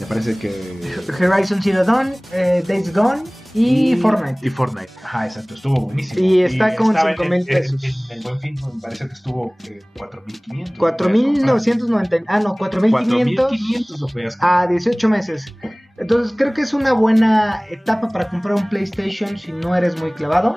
me parece que Horizon Zero Dawn, eh, Days Gone y, Fortnite. Y Fortnite. Ajá, exacto, estuvo buenísimo. Y está como en estaba 5,000 en- pesos. En, en Buen Fin me parece que estuvo eh, 4.500. 4.990, ah no, 4.500 4.500 lo podías a 18 meses. Entonces creo que es una buena etapa para comprar un PlayStation si no eres muy clavado.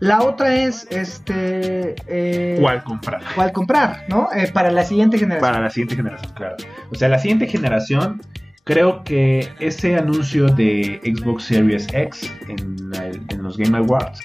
La otra es, este, eh, ¿Cuál comprar? cuál comprar, ¿no? Eh, para la siguiente generación. Para la siguiente generación, claro. O sea, la siguiente generación, creo que ese anuncio de Xbox Series X en, el- en los Game Awards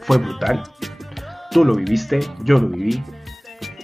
fue brutal. Tú lo viviste, yo lo viví.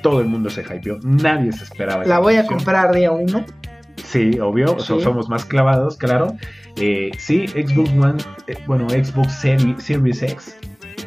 Todo el mundo se hypeó, nadie se esperaba. La voy a comprar día 1. Sí, obvio, Sí. somos más clavados, claro. Eh, sí, Xbox One, eh, bueno, Xbox Seri- Series X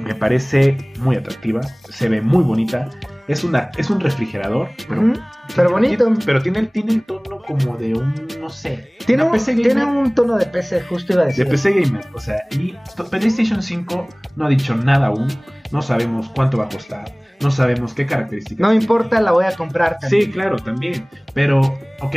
me parece muy atractiva, se ve muy bonita. Es una, es un refrigerador, pero Pero bonito. tiene- pero tiene, tiene el tono como de un, no sé. Tiene un, PC tiene un tono de PC, justo iba a de decir. PC gamer. O sea, y PlayStation 5 no ha dicho nada aún. No sabemos cuánto va a costar. No sabemos qué características. No tiene. importa, la voy a comprar también. Sí, claro, también. Pero, ok.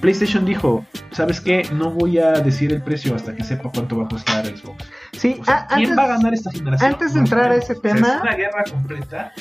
PlayStation dijo, ¿sabes qué? No voy a decir el precio hasta que sepa cuánto va a costar Xbox. Sí, O sea, ¿quién antes, va a ganar esta generación? antes de entrar a ese O sea, tema- es una guerra completa.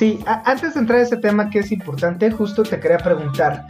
Sí, antes de entrar a ese tema que es importante, justo te quería preguntar,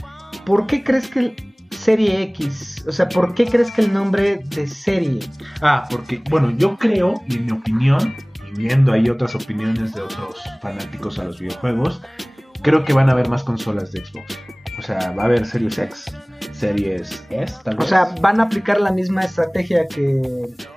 ¿por qué crees que Serie X? O sea, ¿por qué crees que el nombre de serie? Ah, porque, bueno, yo creo, y en mi opinión, y viendo ahí otras opiniones de otros fanáticos a los videojuegos, creo que van a haber más consolas de Xbox. O sea, va a haber Series X, Series S, tal vez. O sea, van a aplicar la misma estrategia que,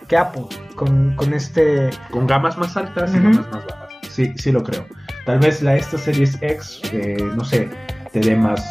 que Apple con, con este... con gamas más altas y gamas más bajas. Sí, sí lo creo. Tal vez la esta Series X, eh, no sé, te dé más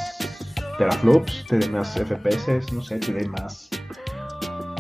teraflops, te dé más FPS, no sé, te dé más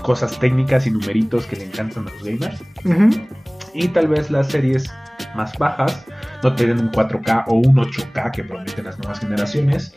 cosas técnicas y numeritos que le encantan a los gamers. Y tal vez las series más bajas no te den un 4K o un 8K que prometen las nuevas generaciones,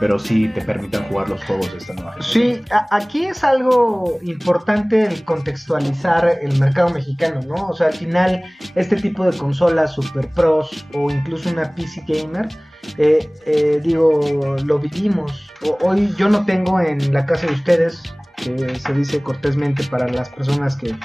pero sí te permitan jugar los juegos de esta nueva generación. Sí, aquí es algo importante el contextualizar el mercado mexicano, ¿no? O sea, al final, este tipo de consolas super pros o incluso una PC gamer, eh, eh, digo, lo vivimos. Hoy yo no tengo en la casa de ustedes, que se dice cortésmente para las personas que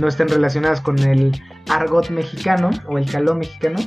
no estén relacionadas con el argot mexicano o el caló mexicano.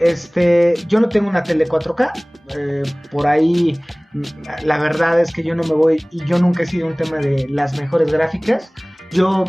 Este, yo no tengo una tele 4K. eh, por ahí, la verdad es que yo no me voy y yo nunca he sido un tema de las mejores gráficas. Yo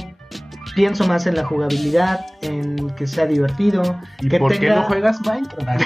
pienso más en la jugabilidad, en que sea divertido. ¿Y que por qué tenga- no juegas Minecraft?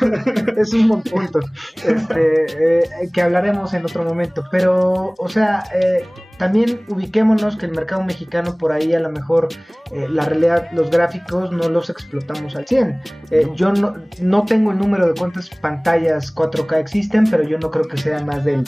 es un buen punto este, eh, que hablaremos en otro momento. Pero, o sea, eh, también ubiquémonos que el mercado mexicano por ahí a lo mejor eh, la realidad, los gráficos no los explotamos al 100. Eh, No. Yo no, no tengo el número de cuántas pantallas 4K existen, pero yo no creo que sea más del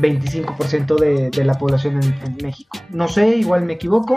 25% de, de la población en, en México. No sé, igual me equivoco.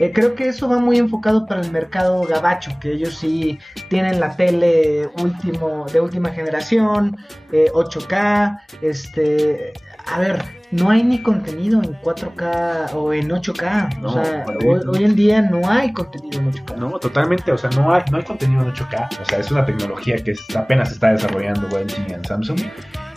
Eh, creo que eso va muy enfocado para el mercado gabacho, que ellos sí tienen la tele último, de última generación, eh, 8K, este, a ver, no hay ni contenido en 4K o en 8K, No, o sea, hoy, en día no hay contenido en 8K. No, totalmente, o sea, no hay, no hay contenido en 8K, o sea, es una tecnología que apenas se está desarrollando en Samsung.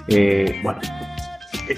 Eh, bueno, eh,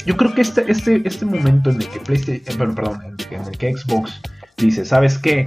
yo creo que este, este, este momento en el que PlayStation, eh, bueno, perdón, en, en el que Xbox dice, ¿sabes qué?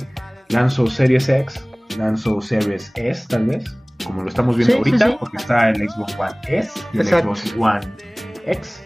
Lanzo Series X, lanzo Series S, tal vez, como lo estamos viendo Sí, ahorita, sí. porque está el Xbox One S y el Exacto. Xbox One X.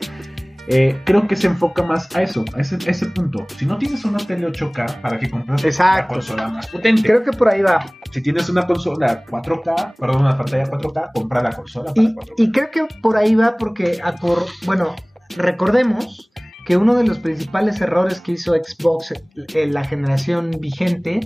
Eh, creo que se enfoca más a eso, a ese, a ese punto. Si no tienes una tele 8K, ¿para qué compras Exacto. una consola más potente? Creo que por ahí va. Si tienes una consola 4K, perdón, una pantalla 4K, compra la consola para Y, 4K. y creo que por ahí va porque, acor- bueno, recordemos que uno de los principales errores que hizo Xbox en la generación vigente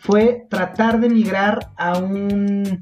fue tratar de migrar a un,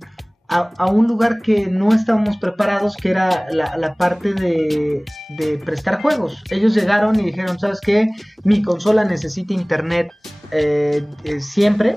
a, a un lugar que no estábamos preparados, que era la, la parte de, de prestar juegos. Ellos llegaron y dijeron, ¿sabes qué? Mi consola necesita internet eh, eh, siempre.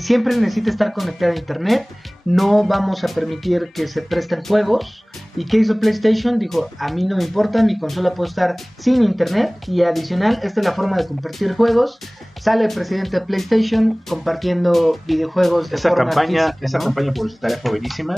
Siempre necesita estar conectada a internet. No vamos a permitir que se presten juegos. ¿Y qué hizo PlayStation? Dijo, a mí no me importa, mi consola puede estar sin internet. Y adicional, esta es la forma de compartir juegos. Sale el presidente de PlayStation compartiendo videojuegos de Esa forma campaña, física, esa ¿no? campaña publicitaria fue buenísima.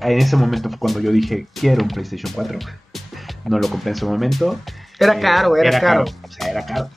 En ese momento fue cuando yo dije, quiero un PlayStation 4. No lo compré en ese momento. Era Eh, caro, era, caro. O sea, era caro.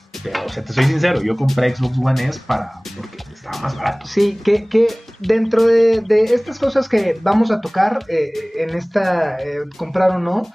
O sea, te soy sincero, yo compré Xbox One S para porque estaba más barato. Sí, que, que dentro de, de estas cosas que vamos a tocar eh, en esta eh, comprar o no,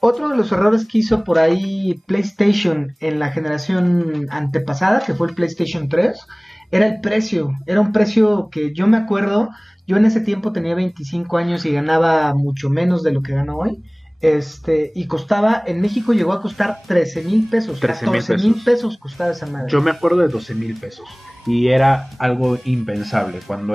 otro de los errores que hizo por ahí PlayStation en la generación antepasada, que fue el PlayStation 3, era el precio. Era un precio que yo me acuerdo, yo en ese tiempo tenía 25 años y ganaba mucho menos de lo que gano hoy. Este, y costaba, en México llegó a costar 13 mil pesos, 13,000 14 mil pesos. pesos costaba esa madre. Yo me acuerdo de 12 mil pesos. Y era algo impensable cuando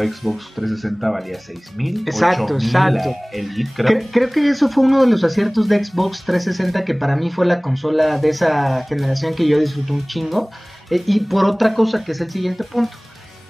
Xbox 360 valía 6 mil. Exacto, exacto. Elite, creo. Cre- creo que eso fue uno de los aciertos de Xbox 360 que para mí fue la consola de esa generación que yo disfruté un chingo. Eh, y por otra cosa que es el siguiente punto,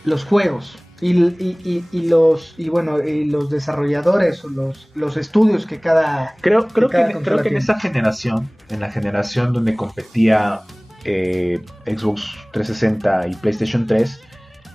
los juegos. Y, y- y- y los y bueno y los desarrolladores o los, los estudios que cada Creo, creo que cada que, creo que en esa generación, en la generación donde competía eh, Xbox 360 y PlayStation 3,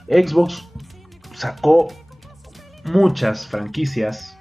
Xbox sacó muchas franquicias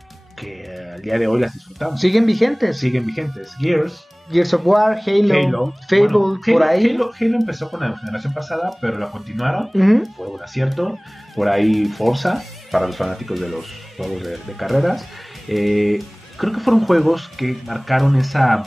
que eh, al día de hoy las disfrutamos. siguen vigentes Siguen vigentes. Gears, Gears of War Halo, Halo, Fable bueno, por ahí Halo, Halo empezó con la generación pasada, pero la continuaron. Fue un acierto. Por ahí Forza, para los fanáticos de los juegos de, de carreras. Eh, creo que fueron juegos que marcaron esa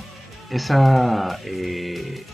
esa eh,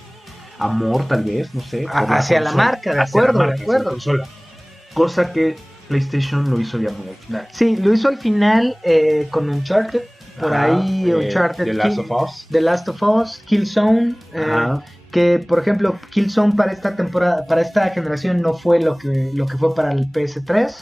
amor, tal vez, no sé. La hacia la marca, de la acuerdo, de acuerdo. Cosa que PlayStation lo hizo ya muy al final. Sí, lo hizo al final eh, con Uncharted. Por ahí, eh, Uncharted. The Last Kill- of Us. The Last of Us, Killzone. eh, Ajá. que por ejemplo Killzone para esta temporada, para esta generación no fue lo que, lo que fue para el PS3.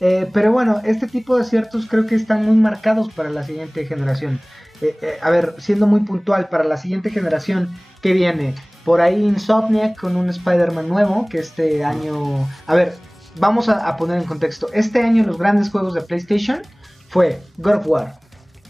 Eh, pero bueno, este tipo de aciertos creo que están muy marcados para la siguiente generación. Eh, a ver, siendo muy puntual, para la siguiente generación, ¿qué viene? Por ahí Insomniac con un Spider-Man nuevo, que este año... A ver, vamos a, a poner en contexto. Este año los grandes juegos de PlayStation fue God of War,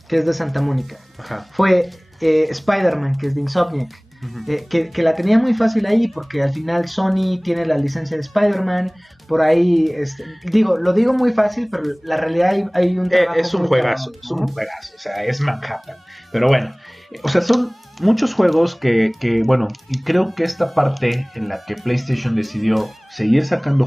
que es de Santa Mónica. Ajá. Fue eh, Spider-Man, que es de Insomniac. Eh, que, que la tenía muy fácil ahí porque al final Sony tiene la licencia de Spider-Man, por ahí, este, digo, lo digo muy fácil, pero la realidad hay, hay un Eh, trabajo es un juegazo, es un juegazo, o sea, es Manhattan. Pero bueno, o sea, son muchos juegos que, que, bueno, y creo que esta parte en la que PlayStation decidió seguir sacando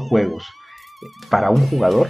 juegos para un jugador,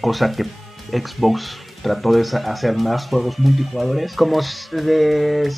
cosa que Xbox trató de hacer más juegos multijugadores. Como de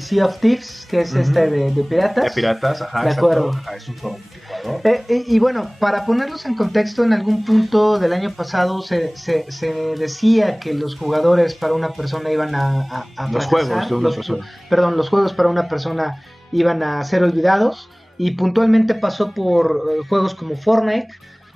Sea, of Thieves, que es este de, de piratas. De piratas, ajá, De acuerdo. ajá, es un juego multijugador. Eh, eh, y bueno, para ponerlos en contexto, en algún punto del año pasado se, se, se decía que los jugadores para una persona iban a, a- a Los juegos de una los- persona. Perdón, los juegos para una persona iban a ser olvidados y puntualmente pasó por eh, juegos como Fortnite,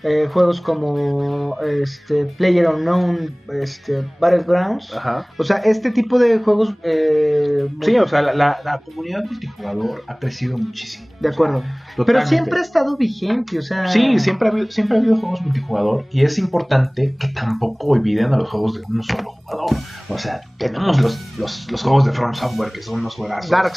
eh, juegos como este, Player Unknown, este, Battlegrounds. Ajá. O sea, este tipo de juegos... eh, Sí, o sea, la, la- la comunidad multijugador ha crecido muchísimo. de acuerdo. Pero siempre ha estado vigente, o sea... Sí, siempre ha, habido, siempre ha habido juegos multijugador y es importante que tampoco olviden a los juegos de un solo jugador. O sea, tenemos los, los, los juegos de From Software que son unos juegazos. Dark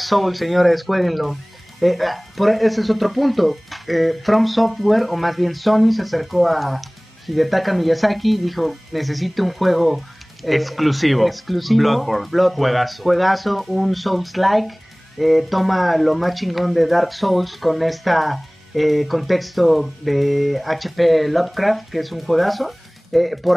Souls, señores, jueguenlo. Eh, ah, por, ese es otro punto. Eh, From Software, o más bien Sony, se acercó a Hidetaka Miyazaki y dijo, necesito un juego eh, Exclusivo. exclusivo. Bloodborne, juegazo. Juegazo, un Souls-like. Eh, toma lo más chingón de Dark Souls con esta eh, contexto de HP Lovecraft, que es un juegazo. Eh, por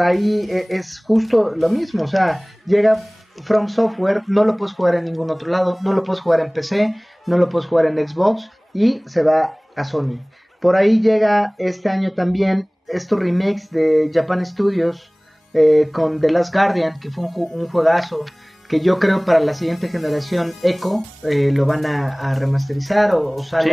ahí eh, es justo lo mismo, o sea, llega From Software, no lo puedes jugar en ningún otro lado, no lo puedes jugar en PC, no lo puedes jugar en Xbox y se va a Sony. Por ahí llega este año también estos remakes de Japan Studios eh, con The Last Guardian, que fue un, ju- un juegazo que yo creo para la siguiente generación Echo eh, lo van a, a remasterizar o, o sale Sí,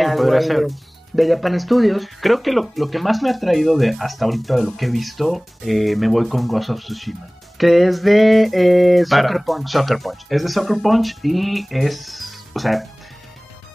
algo ahí de, de Japan Studios. Creo que lo, lo que más me ha traído de hasta ahorita de lo que he visto, eh, me voy con Ghost of Tsushima. Que es de Soccer Punch. Soccer Punch. Es de Soccer Punch y es. O sea,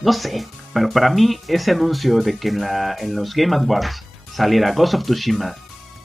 no sé. Pero para mí, ese anuncio de que en, la, en los Game Awards saliera Ghost of Tsushima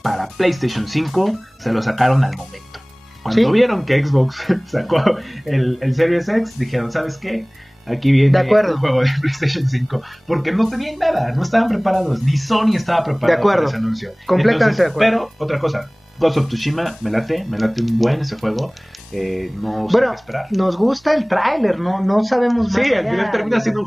para PlayStation 5, se lo sacaron al momento. Cuando Sí. vieron que Xbox sacó el, el Series X, dijeron: ¿Sabes qué? Aquí viene De acuerdo. el juego de PlayStation 5. Porque no tenían nada, no estaban preparados. Ni Sony estaba preparado De acuerdo. para ese anuncio. Completamente de acuerdo. Pero, otra cosa. Ghost of Tsushima me late, me late un buen ese juego. Eh, no Bueno, esperar. nos gusta el tráiler, ¿no? No sabemos Sí, al final termina siendo un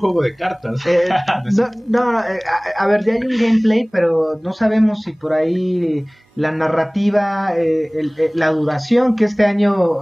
juego de cartas. Eh, no, no, eh, a, a ver, ya hay un gameplay, pero no sabemos si por ahí la narrativa, eh, el- la duración que este año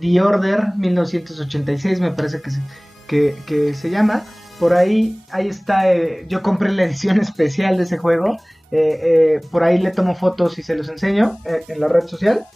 The Order 1986 me parece que se, que, que se llama. Por ahí, ahí está, eh, yo compré la edición especial de ese juego. eh, eh, por ahí le tomo fotos y se los enseño en la red social.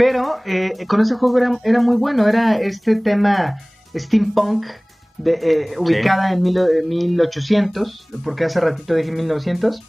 Pero eh, con ese juego era, era muy bueno, era este tema steampunk de, eh, ubicada en mil- eh, 1800, porque hace ratito dije 1900.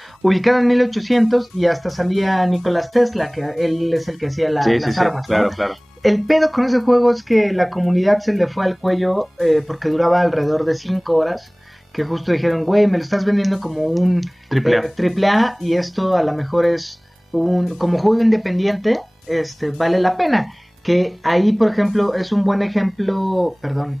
Ubicada en 1800 y hasta salía Nicolás Tesla, que él es el que hacía la- sí, las sí, armas. ¿no? claro, claro. El pedo con ese juego es que la comunidad se le fue al cuello eh, porque duraba alrededor de 5 horas. Que justo dijeron, güey, me lo estás vendiendo como un Triple A. eh, triple A y esto a lo mejor es un como juego independiente, este vale la pena. Que ahí, por ejemplo, es un buen ejemplo, perdón,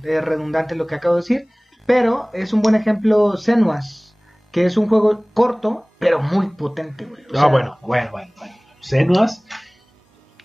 es redundante lo que acabo de decir, pero es un buen ejemplo Senuas, que es un juego corto, pero muy potente, güey. Ah, sea, bueno, bueno, bueno, bueno. Senuas.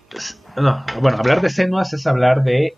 pues, No, bueno, hablar de Senuas es hablar de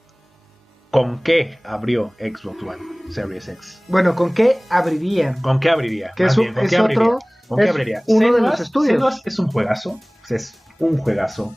con qué abrió Xbox One Series X. Bueno, ¿con qué abrirían? ¿Con qué abriría? Que es, bien, ¿con es qué abriría? otro, ¿Con qué abriría? uno de los estudios. Senuas es un juegazo. Es un juegazo.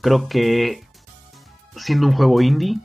Creo que siendo un juego indie,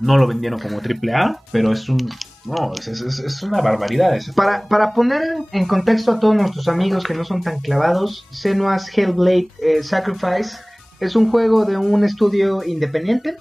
no lo vendieron como triple A, pero es un no, es, es- es- una barbaridad. Para, para poner en- en contexto a todos nuestros amigos que no son tan clavados, Senua's Hellblade eh, Sacrifice es un juego de un estudio independiente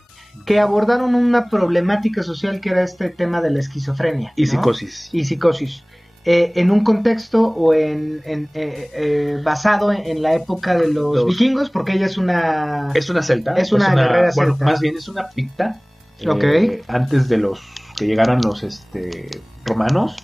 que abordaron una problemática social que era este tema de la esquizofrenia. y ¿no? psicosis. y psicosis. Eh, en un contexto o en, en, eh, eh, basado en, en la época de los, Los- vikingos, porque ella es una... Es una celta. Es una guerrera bueno, celta. más bien es una picta. eh, Ok. Antes de los que llegaran los este, romanos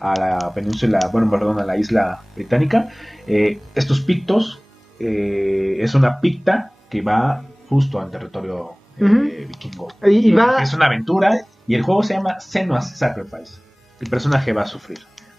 a la península, bueno, perdón, a la isla británica. estos pictos es una picta que va justo al territorio vikingo. Y, y va... Es una aventura y el juego se llama Senua's Sacrifice. El personaje va a sufrir.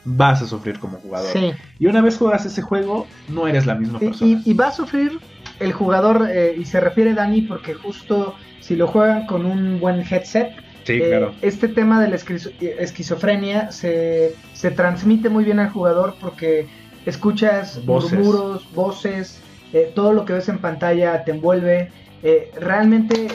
Vas a sufrir como jugador. Sí. Y una vez juegas ese juego, no eres la misma persona. y- y va a sufrir el jugador, eh, y se refiere Dani, porque justo si lo juegan con un buen headset, sí, eh, claro. este tema de la esquizo- esquizofrenia se, se transmite muy bien al jugador porque escuchas Voces. murmuros, voces, eh, todo lo que ves en pantalla te envuelve. Eh, realmente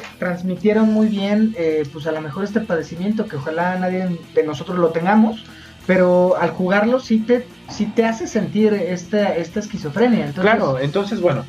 transmitieron muy bien, eh, pues a lo mejor este padecimiento que ojalá nadie de nosotros lo tengamos, pero al jugarlo sí te, sí te hace sentir esta, esta esquizofrenia. Entonces, Claro, entonces bueno,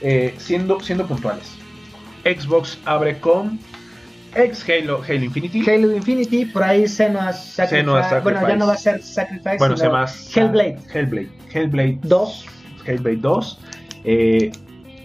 eh, siendo, siendo puntuales. Xbox abre con ex Halo, Halo Infinity. Halo Infinity, por ahí Senua's Sacrifice, Senua's Sacrifice. bueno ya no va a ser Sacrifice, bueno, se llama Hellblade Hellblade. Hellblade 2. Hellblade 2. Eh,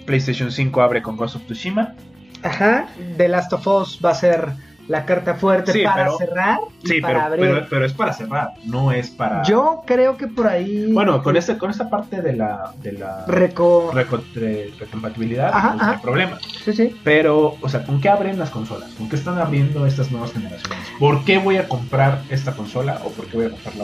PlayStation 5 abre con Ghost of Tsushima. Ajá, The Last of Us va a ser la carta fuerte Sí, para pero- cerrar y Sí, para pero, abrir. pero, pero es para cerrar, no es para. Yo creo que por ahí. Bueno, con este, con esta parte de la, de la Reco... reco- re- recompatibilidad, Ajá, pues, no hay problema. Sí, sí. Pero, o sea, ¿con qué abren las consolas? ¿Con qué están abriendo estas nuevas generaciones? ¿Por qué voy a comprar esta consola o por qué voy a comprar la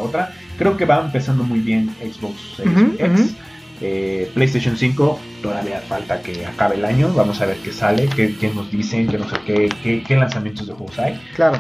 otra? Creo que va empezando muy bien Xbox Series X. Eh, PlayStation 5 todavía falta que acabe el año. Vamos a ver qué sale, qué, qué nos dicen, qué no sé qué, qué, qué lanzamientos de juegos hay. Claro.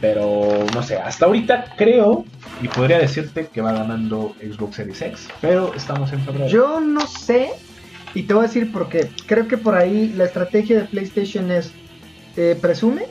Pero no sé, hasta ahorita creo y podría decirte que va ganando Xbox Series X. Pero estamos en febrero. Yo no sé, y te voy a decir por qué. Creo que por ahí la estrategia de PlayStation es: eh, presume,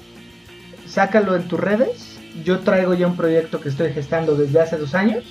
sácalo en tus redes. Yo traigo ya un proyecto que estoy gestando desde hace dos años.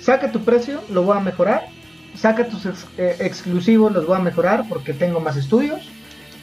Saca tu precio, lo voy a mejorar. Saca tus ex- eh, exclusivos, los voy a mejorar porque tengo más estudios.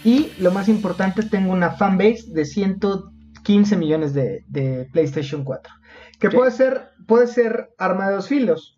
Y lo más importante, tengo una fanbase de 115 millones de, de PlayStation 4. Que Sí. puede ser, puede ser arma de dos filos.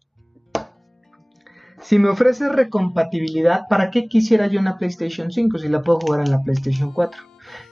Si me ofrece recompatibilidad, ¿para qué quisiera yo una PlayStation 5 si la puedo jugar en la PlayStation 4?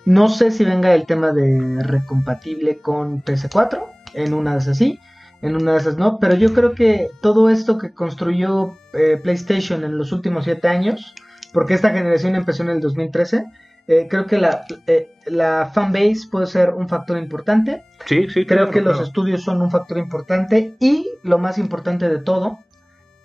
No sé si venga el tema de recompatible con PS4, en una de esas sí, en una de esas no, pero yo creo que todo esto que construyó eh, PlayStation en los últimos 7 años, porque esta generación empezó en el 2013, eh, creo que la, eh, la fanbase puede ser un factor importante. Sí, sí, Creo claro, que los estudios son un factor importante y lo más importante de todo,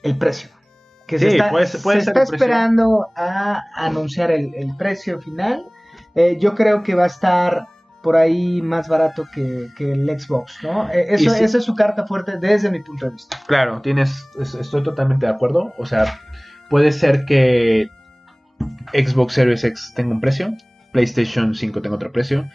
el precio. Que se Sí, está, puede ser- puede se está esperando a anunciar el, el precio final. Eh, yo creo que va a estar por ahí más barato que, que el Xbox, ¿no? Eh, eso, Esa es su carta fuerte desde mi punto de vista. Claro, tienes, es- estoy totalmente de acuerdo. O sea, puede ser que Xbox Series X tenga un precio, PlayStation 5 tenga otro precio.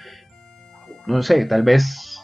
No sé, tal vez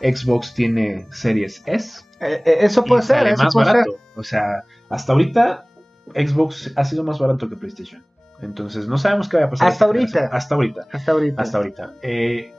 Xbox tiene Series S. Eh, eh, eso y puede ser, sale eso más puede ser. barato. O sea, hasta ahorita Xbox ha sido más barato que PlayStation. Entonces, no sabemos qué va a pasar. Hasta ahorita. Hasta ahorita. Hasta ahorita. Hasta ahorita. Eh,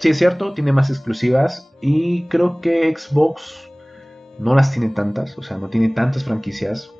sí, es cierto, tiene más exclusivas. Y creo que Xbox no las tiene tantas. O sea, no tiene tantas franquicias.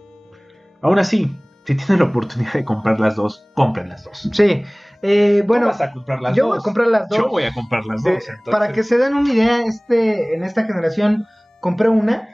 Aún así, si tienen la oportunidad de comprar las dos, compren las dos. Sí. Eh, bueno, ¿Tú vas a comprar las yo dos. voy a comprar las dos. Yo voy a comprar las dos. entonces- Para que se den una idea, este, en esta generación compré una,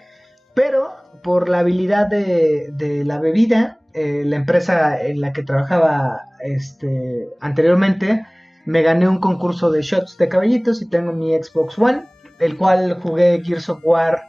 pero por la habilidad de, de la bebida, eh, la empresa en la que trabajaba este, anteriormente, me gané un concurso de shots de caballitos y tengo mi Xbox One, el cual jugué Gears of War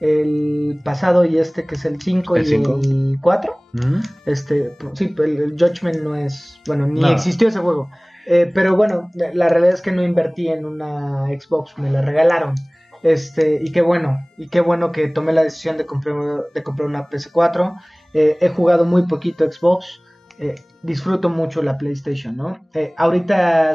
el pasado y este que es el 5 El y cinco. el 4. ¿Mm? Este, sí, el, el Judgment no es, bueno, ni No. existió ese juego. Eh, pero bueno, la la realidad es que no invertí en una Xbox, me la regalaron. Este, y qué bueno, y qué bueno que tomé la decisión de comprar, de comprar una PS4. Eh, he jugado muy poquito Xbox, eh, disfruto mucho la PlayStation, ¿no? Eh, ahorita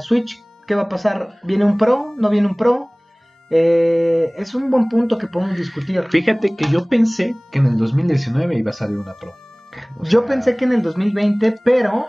Switch ¿Qué va a pasar? ¿Viene un Pro? ¿No viene un Pro? Eh, es un buen punto que podemos discutir. Fíjate que yo pensé que en el 2019 iba a salir una Pro. O Yo pensé que en el 2020, pero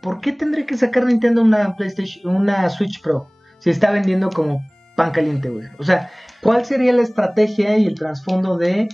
¿por qué tendría que sacar Nintendo una PlayStation, una Switch Pro? Si está vendiendo como pan caliente, güey. O sea, ¿cuál sería la estrategia y el trasfondo de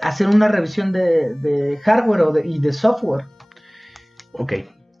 hacer una revisión de, de hardware o de- y de software? Ok,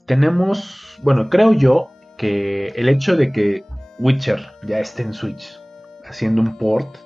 tenemos, bueno, creo yo que el hecho de que Witcher ya esté en Switch haciendo un port,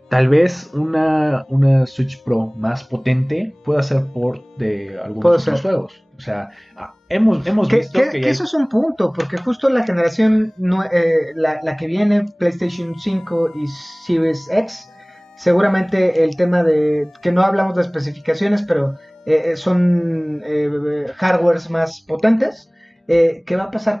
tal vez una, una Switch Pro más potente pueda hacer port de algunos otros ser. juegos. O sea, ah, hemos, hemos Que, visto que- que, que hay- eso es un punto, porque justo la generación, eh, la, la que viene, PlayStation 5 y Series X, seguramente el tema de, que no hablamos de especificaciones, pero eh, son eh, hardwares más potentes, eh, ¿qué va a pasar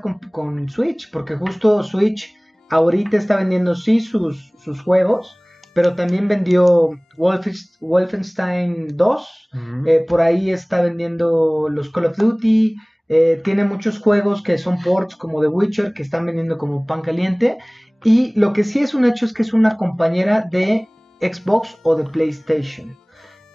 con, con Switch? Porque justo Switch ahorita está vendiendo sí sus, sus juegos, pero también vendió Wolfenst- Wolfenstein 2, Ujú. eh, por ahí está vendiendo los Call of Duty. eh, tiene muchos juegos que son ports como The Witcher que están vendiendo como pan caliente. Y lo que sí es un hecho es que es una compañera de Xbox o de PlayStation.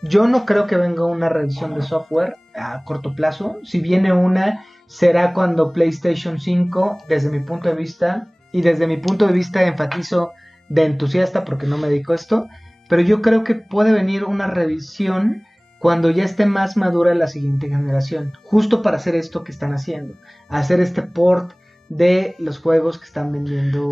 Yo no creo que venga una revisión de software a corto plazo. Si viene una, será cuando PlayStation 5, desde mi punto de vista, y desde mi punto de vista enfatizo de entusiasta porque no me dedico a esto, pero yo creo que puede venir una revisión cuando ya esté más madura la siguiente generación, justo para hacer esto que están haciendo, hacer este port de los juegos que están vendiendo.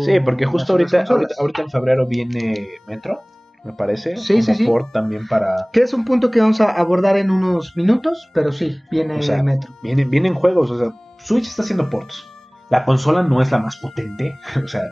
Sí, porque justo ahorita, ahorita, ahorita en febrero viene Metro, me parece. Sí, sí, como sí. port también para... Que es un punto que vamos a abordar en unos minutos, pero sí, viene O sea, el metro. Vienen, vienen juegos, o sea, Switch está haciendo ports. La consola no es la más potente, o sea,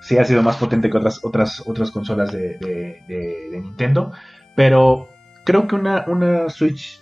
sí ha sido más potente que otras, otras, otras consolas de, de- de- de Nintendo, pero creo que una, una Switch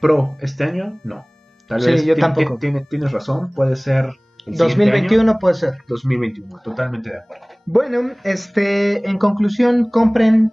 Pro este año, no. Tal Sí, vez yo tampoco. ti- tiene- tienes razón, puede ser el siguiente 2021 año, puede ser. 2021, totalmente de acuerdo. Bueno, este, en conclusión, compren,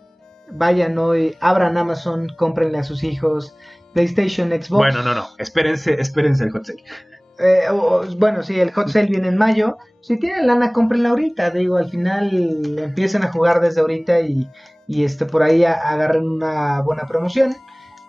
vayan hoy, abran Amazon, cómprenle a sus hijos PlayStation, Xbox. Bueno, no, no, espérense, espérense el hot sale. Eh, o- bueno, sí, el hot sale viene en mayo. Si tienen lana, cómprenla ahorita. Digo, al final empiecen a jugar desde ahorita y, y este por ahí a- agarren una buena promoción.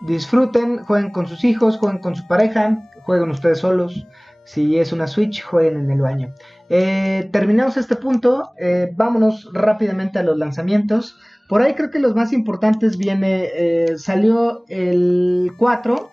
Disfruten, jueguen con sus hijos, jueguen con su pareja, jueguen ustedes solos. Si es una Switch, jueguen en el baño. Eh, terminamos este punto. eh, vámonos rápidamente a los lanzamientos. Por ahí creo que los más importantes viene. eh, salió el 4.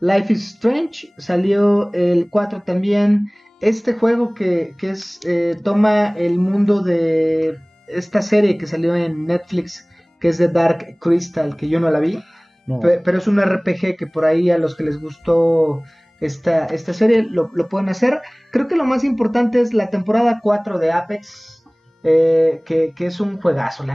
Life is Strange. Salió el 4 también. Este juego que, que es. eh, toma el mundo de esta serie que salió en Netflix. Que es de Dark Crystal. Que yo no la vi. No. Pero es un RPG que por ahí a los que les gustó esta, esta serie lo, lo pueden hacer. Creo que lo más importante es la temporada 4 de Apex. eh, que, que es un juegazo. La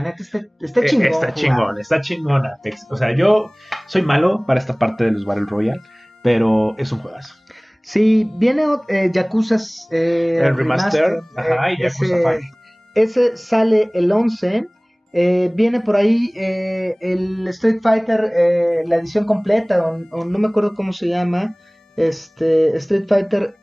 neta está, está Eh, chingón. Está jugar. chingón, está chingón Apex. O sea, yo soy malo para esta parte de los Battle Royale, pero es un juegazo. Sí, viene eh, Yakuza eh, El remaster, ajá, y Yakuza ese, Five. ese sale el 11. eh, viene por ahí eh, el Street Fighter, eh, la edición completa, o, o no me acuerdo cómo se llama. Este Street Fighter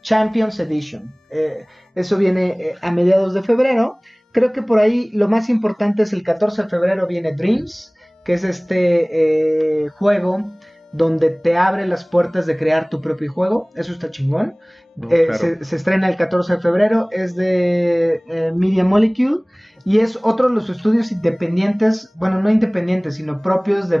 Champions Edition. Eh, eso viene eh, a mediados de febrero. Creo que por ahí lo más importante es el 14 de febrero viene Dreams, que es este eh, juego donde te abre las puertas de crear tu propio juego. Eso está chingón. No, Eh, claro. se, se estrena el 14 de febrero. Es de Media Molecule. Y es otro de los estudios independientes. Bueno, no independientes, sino propios de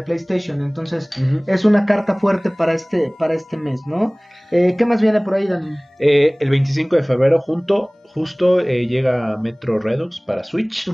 PlayStation. Entonces, es una carta fuerte para este, para este mes, ¿no? Eh, ¿Qué más viene por ahí, Dani? Eh, el 25 de febrero, junto, justo eh, llega Metro Redux para Switch.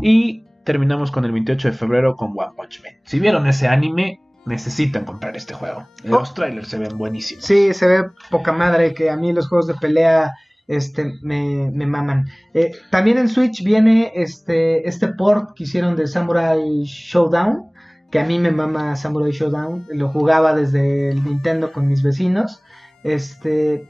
Y terminamos con el 28 de febrero con One Punch Man. Si vieron ese anime, necesitan comprar este juego. Los trailers se ven buenísimos. Sí, se ve poca madre que a mí los juegos de pelea este, me, me maman. Eh, también en Switch viene este, este port que hicieron de Samurai Showdown, que a mí me mama Samurai Showdown, lo jugaba desde el Nintendo con mis vecinos. Este,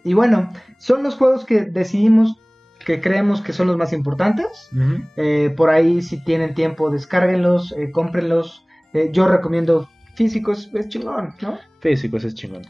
y bueno, son los juegos que decidimos que creemos que son los más importantes. Eh, por ahí, si tienen tiempo, descárguenlos, eh, cómprenlos. Eh, yo recomiendo físicos, es chingón, ¿no? Físicos es chingón.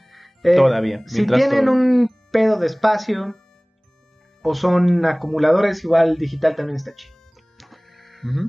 Todavía. Si tienen todo- un pedo de espacio, o son acumuladores, igual digital también está chido.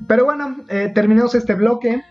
Pero bueno, eh, terminamos este bloque.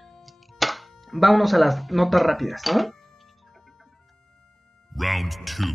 Vámonos a las notas rápidas, ¿no? Round two.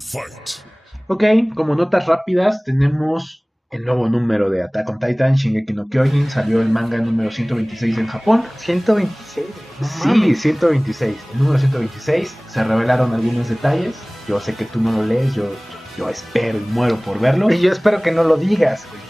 Fight. Ok, como notas rápidas tenemos el nuevo número de Attack on Titan, Shingeki no Kyojin, salió el manga número 126 en Japón. 126. no Sí, mames. 126, el número 126, se revelaron algunos detalles, yo sé que tú no lo lees, yo, yo espero y muero por verlo. Y yo espero que no lo digas, güey.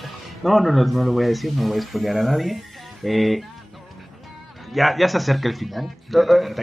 No, no, no, no lo voy a decir, no voy a spoilear a nadie. Eh, ya, ya se acerca el final.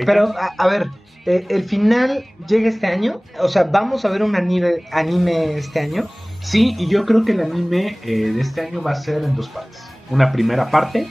Pero, a, a ver, eh, ¿el final llega este año? O sea, ¿vamos a ver un anime, anime este año? Sí, y yo creo que el anime eh, de este año va a ser en dos partes. Una primera parte,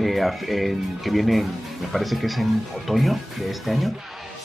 eh, en- que viene, en- me parece que es en otoño de este año.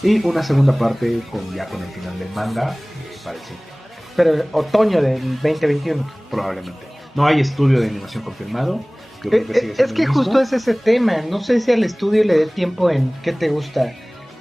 Y una segunda parte con ya con el final del manga para el siguiente, Pero otoño del 2021. probablemente. No hay estudio de animación confirmado. Yo creo Eh, que eh, sigue es que el justo es ese tema. No sé si al estudio le dé tiempo en, ¿qué te gusta?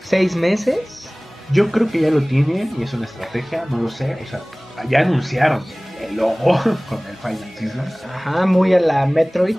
¿Seis meses? Yo creo que ya lo tiene y es una estrategia, no lo sé. O sea, ya anunciaron el logo con el Final Season. Ajá, muy a la Metroid.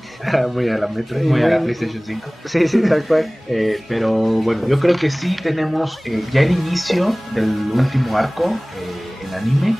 muy a la Metro, Y muy a la PlayStation 5. Sí, sí, tal cual. Eh, pero bueno, yo creo que sí tenemos eh, ya el inicio del último arco eh, en anime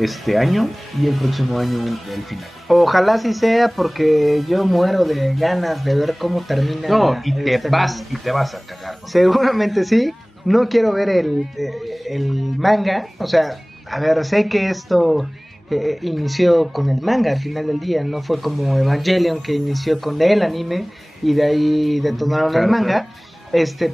este año y el próximo año el final. Ojalá sí sea porque yo muero de ganas de ver cómo termina. No, y te este vas anime. y te vas a cagar. ¿no? Seguramente sí. No quiero ver el, eh, el manga. O sea, a ver, sé que esto eh, inició con el manga al final del día. No fue como Evangelion que inició con el anime y de ahí detonaron Claro, el manga. Este,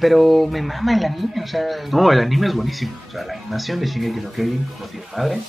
pero me mama el anime, o sea. No, el anime es buenísimo. O sea, la animación de Shingeki no Kyojin no tiene madre.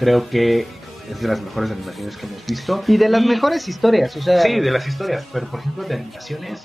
Creo que es de las mejores animaciones que hemos visto. Y de las mejores historias, o sea. Sí, de las historias. Pero por ejemplo, de animaciones,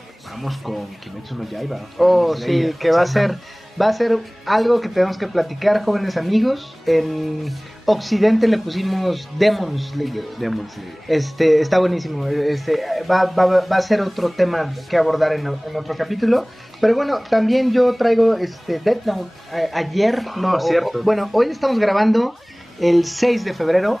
vamos con Kimetsu no Yaiba. Oh, sí, Slayer. que va a O ser va a ser algo que tenemos que platicar, jóvenes amigos. En Occidente le pusimos Demon Slayer. Demon Slayer. Este, está buenísimo. Este, va, va, va a ser otro tema que abordar en, en otro capítulo. Pero bueno, también yo traigo este Death Note. A- ayer, no, Oh, cierto. o- bueno, hoy estamos grabando el 6 de febrero.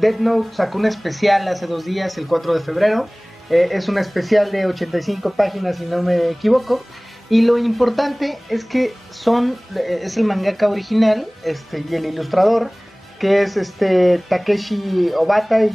Death Note sacó un especial hace dos días, el 4 de febrero. Eh, es un especial de 85 páginas, si no me equivoco. Y lo importante es que son eh, es el mangaka original este, y el ilustrador, que es este Takeshi Obata y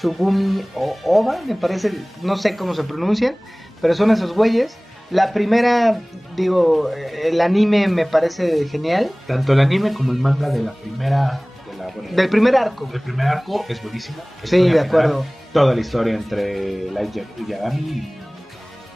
Sugumi Oba, me parece, no sé cómo se pronuncian, pero son esos güeyes. La primera, digo, eh, el anime me parece genial. Tanto el anime como el manga de la primera. De la, bueno, Del primer arco. del primer arco es buenísimo. Sí, de final, acuerdo. Toda la historia entre Light Ya- Yagami y,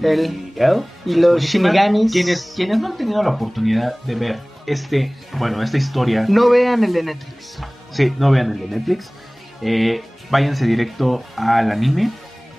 Él. y él. Y los Buenísima. Shinigamis. Quienes, quienes no han tenido la oportunidad de ver este, bueno, esta historia. No vean el de Netflix. Sí, no vean el de Netflix. Eh, váyanse directo al anime.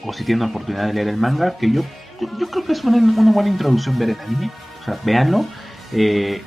O si tienen la oportunidad de leer el manga. Que yo, yo, yo creo que es una, una buena introducción ver el anime. O sea, véanlo. Eh,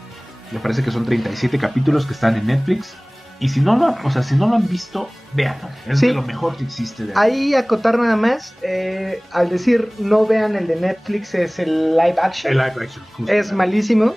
me parece que son 37 capítulos que están en Netflix. Y si no lo, o sea, si no lo han visto, véanlo. Es Sí. de lo mejor que existe. De Ahí acotar nada más, eh, al decir no vean el de Netflix, es el live action. el live action. justo. es malísimo.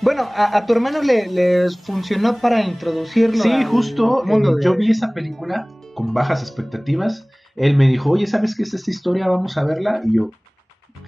Bueno, a, a tu hermano le, les funcionó para introducirlo. Sí, justo. mundo de- Yo vi esa película con bajas expectativas. Él me dijo, oye, ¿sabes qué es esta historia? Vamos a verla. Y yo,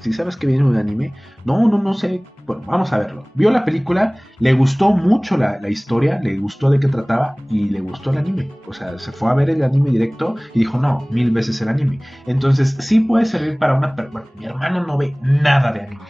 si sabes que viene un anime, no, no, no sé. Bueno, vamos a verlo. Vio la película, le gustó mucho la, la historia, le gustó de qué trataba y le gustó el anime. O sea, se fue a ver el anime directo y dijo, no, mil veces el anime. Entonces, sí puede servir para una persona. mi hermano no ve nada de anime.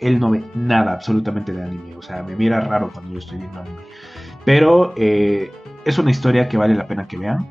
Él no ve nada absolutamente de anime. O sea, me mira raro cuando yo estoy viendo anime. Pero eh, es una historia que vale la pena que vean.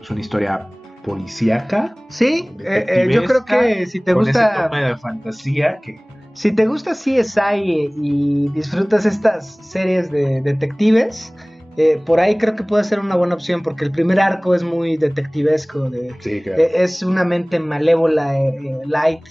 Es una historia policíaca. Sí, eh, eh, yo creo que si te con ese gusta, tono de fantasía que si te gusta CSI y disfrutas estas series de detectives, eh, por ahí creo que puede ser una buena opción porque el primer arco es muy detectivesco, de, sí, eh, es una mente malévola, eh, eh, light.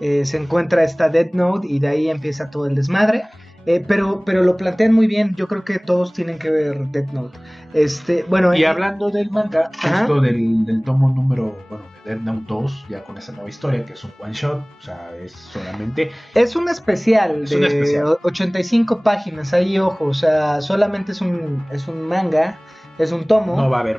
se encuentra esta Dead Note y de ahí empieza todo el desmadre. Eh, pero, pero lo plantean muy bien. Yo creo que todos tienen que ver Death Note. Este, bueno, Y eh, hablando del manga, Ajá. justo del, del tomo número, bueno, de Death Note 2, ya con esa nueva historia, que es un one shot, o sea, es solamente es un especial Es de un especial. o- 85 páginas. Ahí, ojo, o sea, solamente es un, es un manga, es un tomo. no va a haber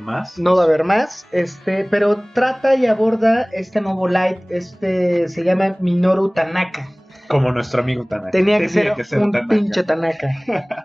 más. No va a haber más, este, pero trata y aborda este nuevo light, este se llama Minoru Tanaka. Como nuestro amigo Tanaka. Tenía que ser, un Tanaka. pinche Tanaka.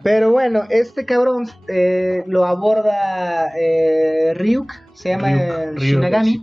Pero bueno, este cabrón eh, lo aborda eh, Ryuk, se llama Ryuk, Ryuk Shinagami.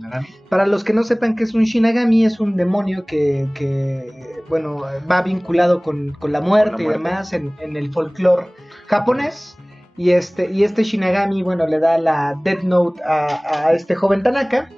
Para los que no sepan que es un Shinagami, es un demonio que, que, bueno, va vinculado con, con la muerte y muerte. demás en, en el folclore japonés. Y este, y este Shinagami, bueno, le da la Death Note a, a este joven Tanaka.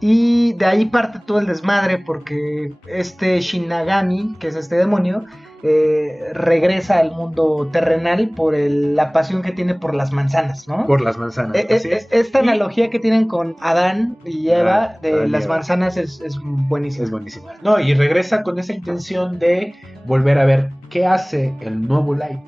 Y de ahí parte todo el desmadre porque este Shinagami, que es este demonio, eh, regresa al mundo terrenal por el- la pasión que tiene por las manzanas, ¿no? Por las manzanas. Eh, así es. Esta Y analogía que tienen con Adán y Eva Ah, de Adán las Eva. manzanas es, es buenísima. Es buenísima. No, y regresa con esa intención de volver a ver qué hace el nuevo Light.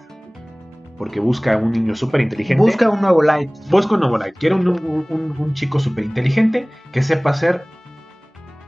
Porque busca a un niño súper inteligente. Busca un nuevo light. Busca un nuevo Light. Quiere un, un- un- un chico súper inteligente que sepa hacer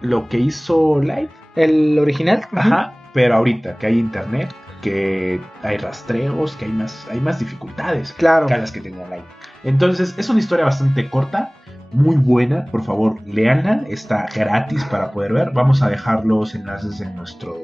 lo que hizo Light. El original. Ajá. Pero ahorita que hay internet, que hay rastreos, que hay más, hay más dificultades Claro. que las que tenía Light. Entonces, es una historia bastante corta, muy buena. Por favor, leanla. Está gratis para poder ver. Vamos a dejar los enlaces en nuestros.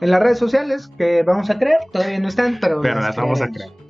En las redes sociales, que vamos a creer, todavía no están, pero, Pero las vamos a crearemos.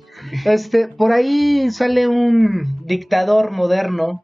Este, por ahí sale un dictador moderno,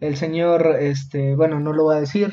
el señor, este, bueno, no lo voy a decir,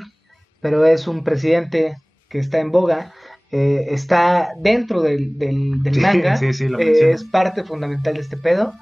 pero es un presidente que está en boga, eh, está dentro del, del, del Sí, manga, sí, sí, lo eh, es parte fundamental de este pedo,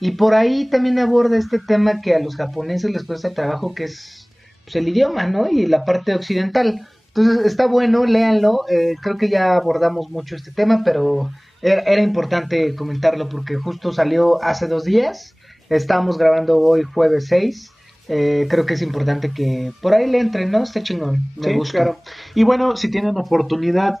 y por ahí también aborda este tema que a los japoneses les cuesta trabajo, que es pues, el idioma, ¿no? Y la parte occidental. Entonces está bueno, léanlo. eh, creo que ya abordamos mucho este tema, pero era, era importante comentarlo porque justo salió hace dos días. Estamos grabando hoy jueves 6. eh, creo que es importante que por ahí le entren, ¿no? Está chingón. Me Sí, gusta. claro. Y bueno, si tienen oportunidad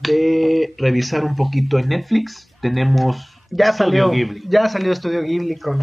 de revisar un poquito en Netflix, tenemos Ya Studio salió, Ghibli. ya salió Estudio Ghibli con,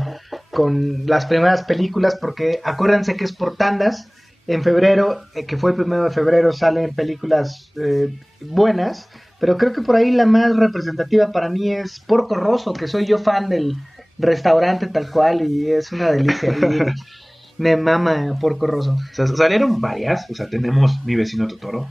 con las primeras películas, porque acuérdense que es por tandas. En febrero, eh, que fue el primero de febrero, salen películas eh, buenas, pero creo que por ahí la más representativa para mí es Porco Rosso, que soy yo fan del restaurante tal cual y es una delicia. y me mama Porco Rosso. O sea, salieron varias, o sea, tenemos Mi vecino Totoro.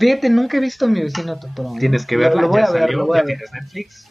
Fíjate, nunca he visto mi vecino Totoro. Tienes que verla, Lo, voy ya a ver, salió, lo voy ya a ver. tienes Netflix.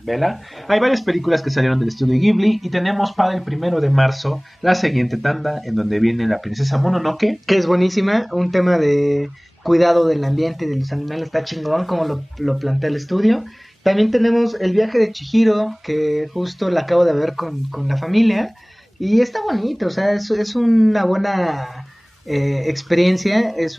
Vela. Hay varias películas que salieron del estudio Ghibli y tenemos para el primero de marzo la siguiente tanda en donde viene la princesa Mononoke. que es buenísima, un tema de cuidado del ambiente y de los animales, está chingón como lo, lo plantea el estudio. También tenemos el viaje de Chihiro, que justo la acabo de ver con, con la familia, y está bonito, o sea, es, es una buena eh, experiencia, es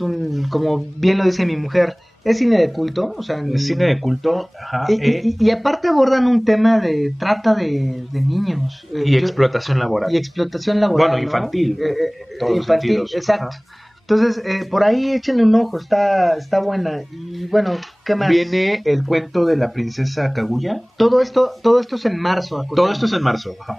un, como bien lo dice mi mujer, es cine de culto, o sea, El cine de culto ajá, y, eh, y- y aparte abordan un tema de trata de, de niños. Eh, y yo- explotación laboral. y explotación laboral. Bueno, ¿no? infantil, Eh, eh, en todos los infantil, sentidos, exacto. ajá. Entonces, eh, por ahí échenle un ojo, está, está buena. Y bueno, ¿qué más? Viene el cuento de la princesa Kaguya. Todo esto, todo esto es en marzo. Todo esto es en marzo. ajá.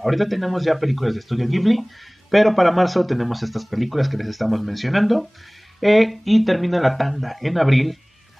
Ahorita tenemos ya películas de estudio Ghibli, pero para marzo tenemos estas películas que les estamos mencionando. Eh, y termina la tanda en abril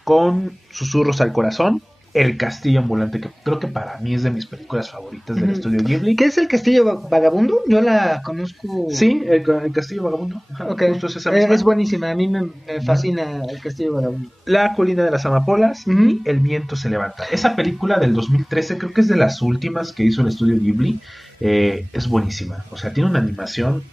con Susurros al Corazón, El Castillo Ambulante, que creo que para mí es de mis películas favoritas del estudio Ghibli. ¿Qué es el Castillo Va- Vagabundo? Yo la conozco. Sí, el, el Castillo Vagabundo. ajá, justo es esa misma. es buenísima, a mí me, me fascina el Castillo Vagabundo. La colina de las amapolas y El viento se levanta. Esa película del 2013 creo que es de las últimas que hizo el estudio Ghibli. Eh, es buenísima. O sea, tiene una animación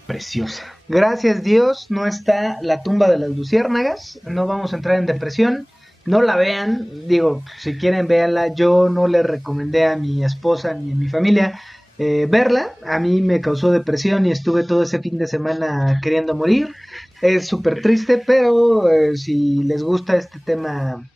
preciosa. Gracias Dios, no está la tumba de las luciérnagas. No vamos a entrar en depresión. No la vean. Digo, si quieren, véanla. Yo no le recomendé a mi esposa ni a mi familia eh, verla. A mí me causó depresión y estuve todo ese fin de semana queriendo morir. Es súper triste, pero eh, si les gusta este tema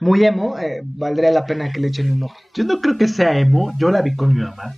muy emo, eh, valdría la pena que le echen un ojo. Yo no creo que sea emo. Yo la vi con mi mamá.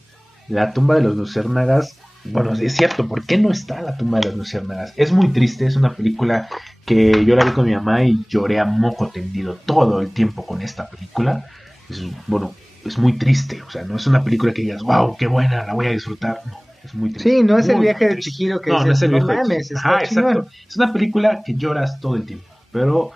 La tumba de los luciérnagas. Bueno, es cierto, ¿por qué no está la tumba de las luciérnagas? Es muy triste, es una película que yo la vi con mi mamá y lloré a moco tendido todo el tiempo con esta película. Es, bueno, es muy triste. O sea, no es una película que digas, wow, qué buena, la voy a disfrutar. No, es muy triste. Sí, no es el viaje de. Chihiro que No, dices, no es el "No viaje mames, exacto. Es una película que lloras todo el tiempo, pero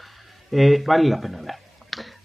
eh, vale la pena ver.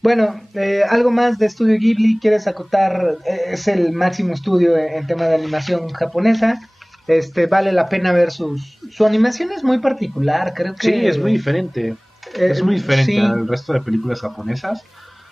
Bueno, eh, algo más de Estudio Ghibli, quieres acotar, Eh, es el máximo estudio en, en tema de animación japonesa. Este, vale la pena ver sus, su animación es muy particular, creo que Sí, es muy diferente. eh, es muy diferente sí. al resto de películas japonesas.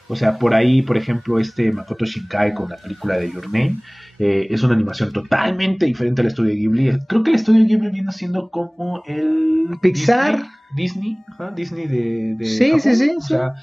O sea, por ahí, por ejemplo, este Makoto Shinkai con la película de Your Name eh, es una animación totalmente diferente al estudio Ghibli. Creo que el estudio Ghibli viene siendo como el Pixar. Disney, Disney, de, de Sí, Japón. sí, sí, O sí. sea,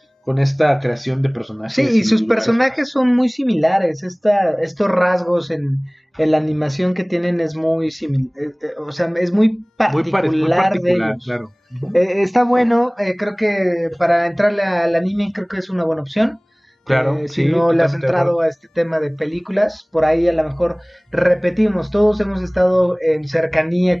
con esta creación de personajes. Sí, y sus personajes son muy similares. Esta, estos rasgos en la animación que tienen es muy similar. o sea, es muy muy, particular, muy de particular, ellos. claro. Eh, está bueno, eh, creo que para entrarle al anime creo que es una buena opción. Claro, Eh, sí, si no le has entrado a este tema de películas, por ahí a lo mejor repetimos, todos hemos estado en cercanía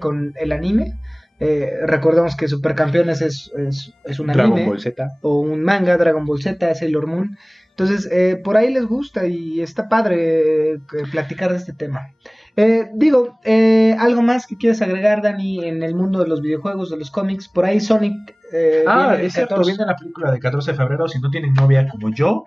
con el anime. Eh, recordemos que Supercampeones es, es, es un Dragon anime Ball Z. o un manga, Dragon Ball Z, Sailor Moon. Entonces, eh, por ahí les gusta y está padre eh, platicar de este tema. Eh, digo, eh, algo más que quieres agregar, Dani, en el mundo de los videojuegos, de los cómics. Por ahí Sonic. eh, Ah, viene es cierto, 14. viene la película del 14 de febrero. Si no tienen novia como yo,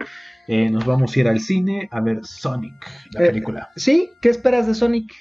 eh, nos vamos a ir al cine a ver Sonic, la Eh, película. Sí, ¿qué esperas de Sonic?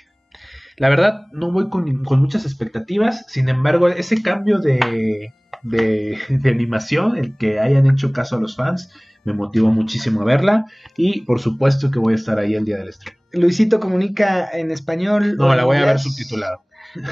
La verdad, no voy con, con muchas expectativas. Sin embargo, ese cambio de, de, de animación, el que hayan hecho caso a los fans, me motivó muchísimo a verla. Y por supuesto que voy a estar ahí el día del estreno. Luisito comunica en español. No, la voy a ver subtitulada.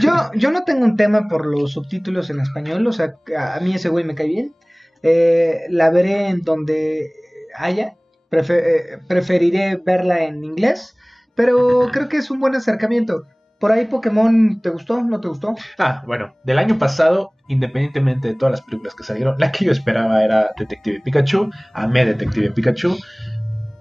Yo, yo no tengo un tema por los subtítulos en español, o sea, a mí ese güey me cae bien. Eh, la veré en donde haya. Prefe- eh, preferiré verla en inglés, pero creo que es un buen acercamiento. Por ahí Pokémon, ¿te gustó? ¿No te gustó? Ah, bueno, del año pasado, independientemente de todas las películas que salieron, la que yo esperaba era Detective Pikachu. Amé Detective Pikachu.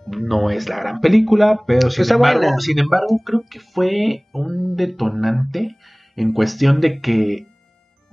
No es la gran película, pero sin, Está embargo, buena. sin embargo, creo que fue un detonante en cuestión de que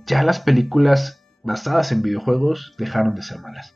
ya las películas basadas en videojuegos dejaron de ser malas.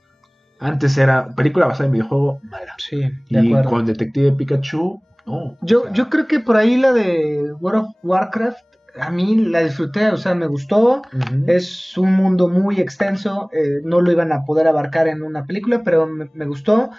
Antes era película basada en videojuego mala. Sí, de Y acuerdo. con Detective Pikachu, no. Yo, o sea, yo creo que por ahí la de World of Warcraft, a mí la disfruté, o sea, me gustó. Es un mundo muy extenso, eh, no lo iban a poder abarcar en una película, pero me, me gustó.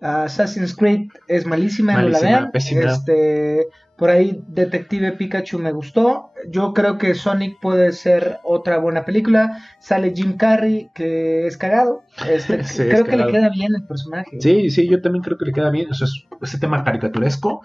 Assassin's Creed es malísima, no la Malísima, vean. pésima. Este, por ahí Detective Pikachu me gustó. Yo creo que Sonic puede ser otra buena película. Sale Jim Carrey, que es cagado. Este, Sí, es creo que le queda bien el personaje. Sí, sí, yo también creo que le queda bien. O sea, es- ese tema caricaturesco.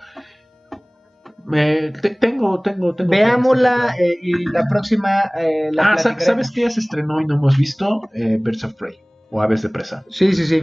Me, te- tengo, tengo, tengo. Veámosla eh, y la próxima eh, la ah. ¿sabes qué ya se estrenó y no hemos visto? Eh, Birds of Prey o Aves de Presa. Sí, sí, sí.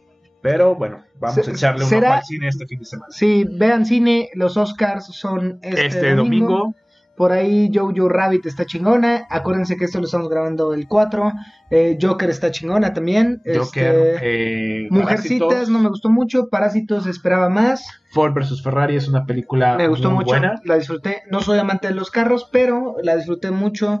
Pero bueno, vamos Se- a echarle un ojo al cine este fin de semana. Sí, vean cine, los Oscars son este, Este, domingo, Por ahí Jojo Rabbit está chingona. Acuérdense que esto lo estamos grabando el 4. Eh, Joker está chingona también. Joker, Este, eh, Mujercitas Parásitos, no me gustó mucho. Parásitos esperaba más. Ford vs Ferrari es una película Me gustó muy mucho. buena. La disfruté. No soy amante de los carros, pero la disfruté mucho.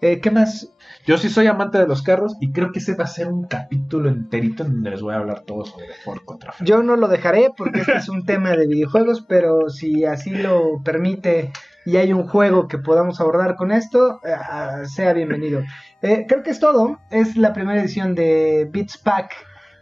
Eh, ¿Qué más? Yo sí soy amante de los carros y creo que ese va a ser un capítulo enterito en donde les voy a hablar todo sobre Ford contra Ferrari. Yo no lo dejaré porque este es un tema de videojuegos, pero si así lo permite y hay un juego que podamos abordar con esto, eh, ah, sea bienvenido. Eh, creo que es todo. Es la primera edición de Beats Pack.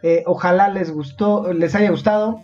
Eh, ojalá les gustó, les haya gustado.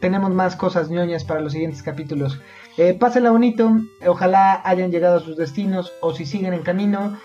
Tenemos más cosas ñoñas para los siguientes capítulos. Pásenla bonito. Ojalá hayan llegado a sus destinos o si siguen en camino.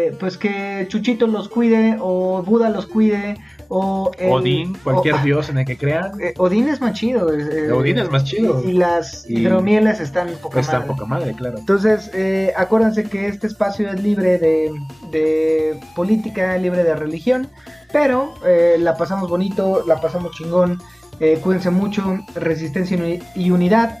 pues que Chuchito los cuide o Buda los cuide o el- Odín, cualquier o- dios en el que crean, eh, Odín es más chido. eh, Odín es más chido. Y, y las Y- hidromieles están poca está madre. poca madre, claro. Entonces, eh, acuérdense que este espacio es libre de, de política, libre de religión, pero eh, la pasamos bonito, la pasamos chingón. eh, cuídense mucho, resistencia y uni- y unidad.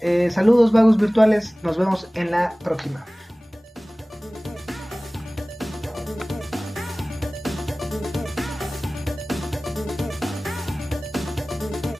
Eh, saludos, vagos virtuales. Nos vemos en la próxima.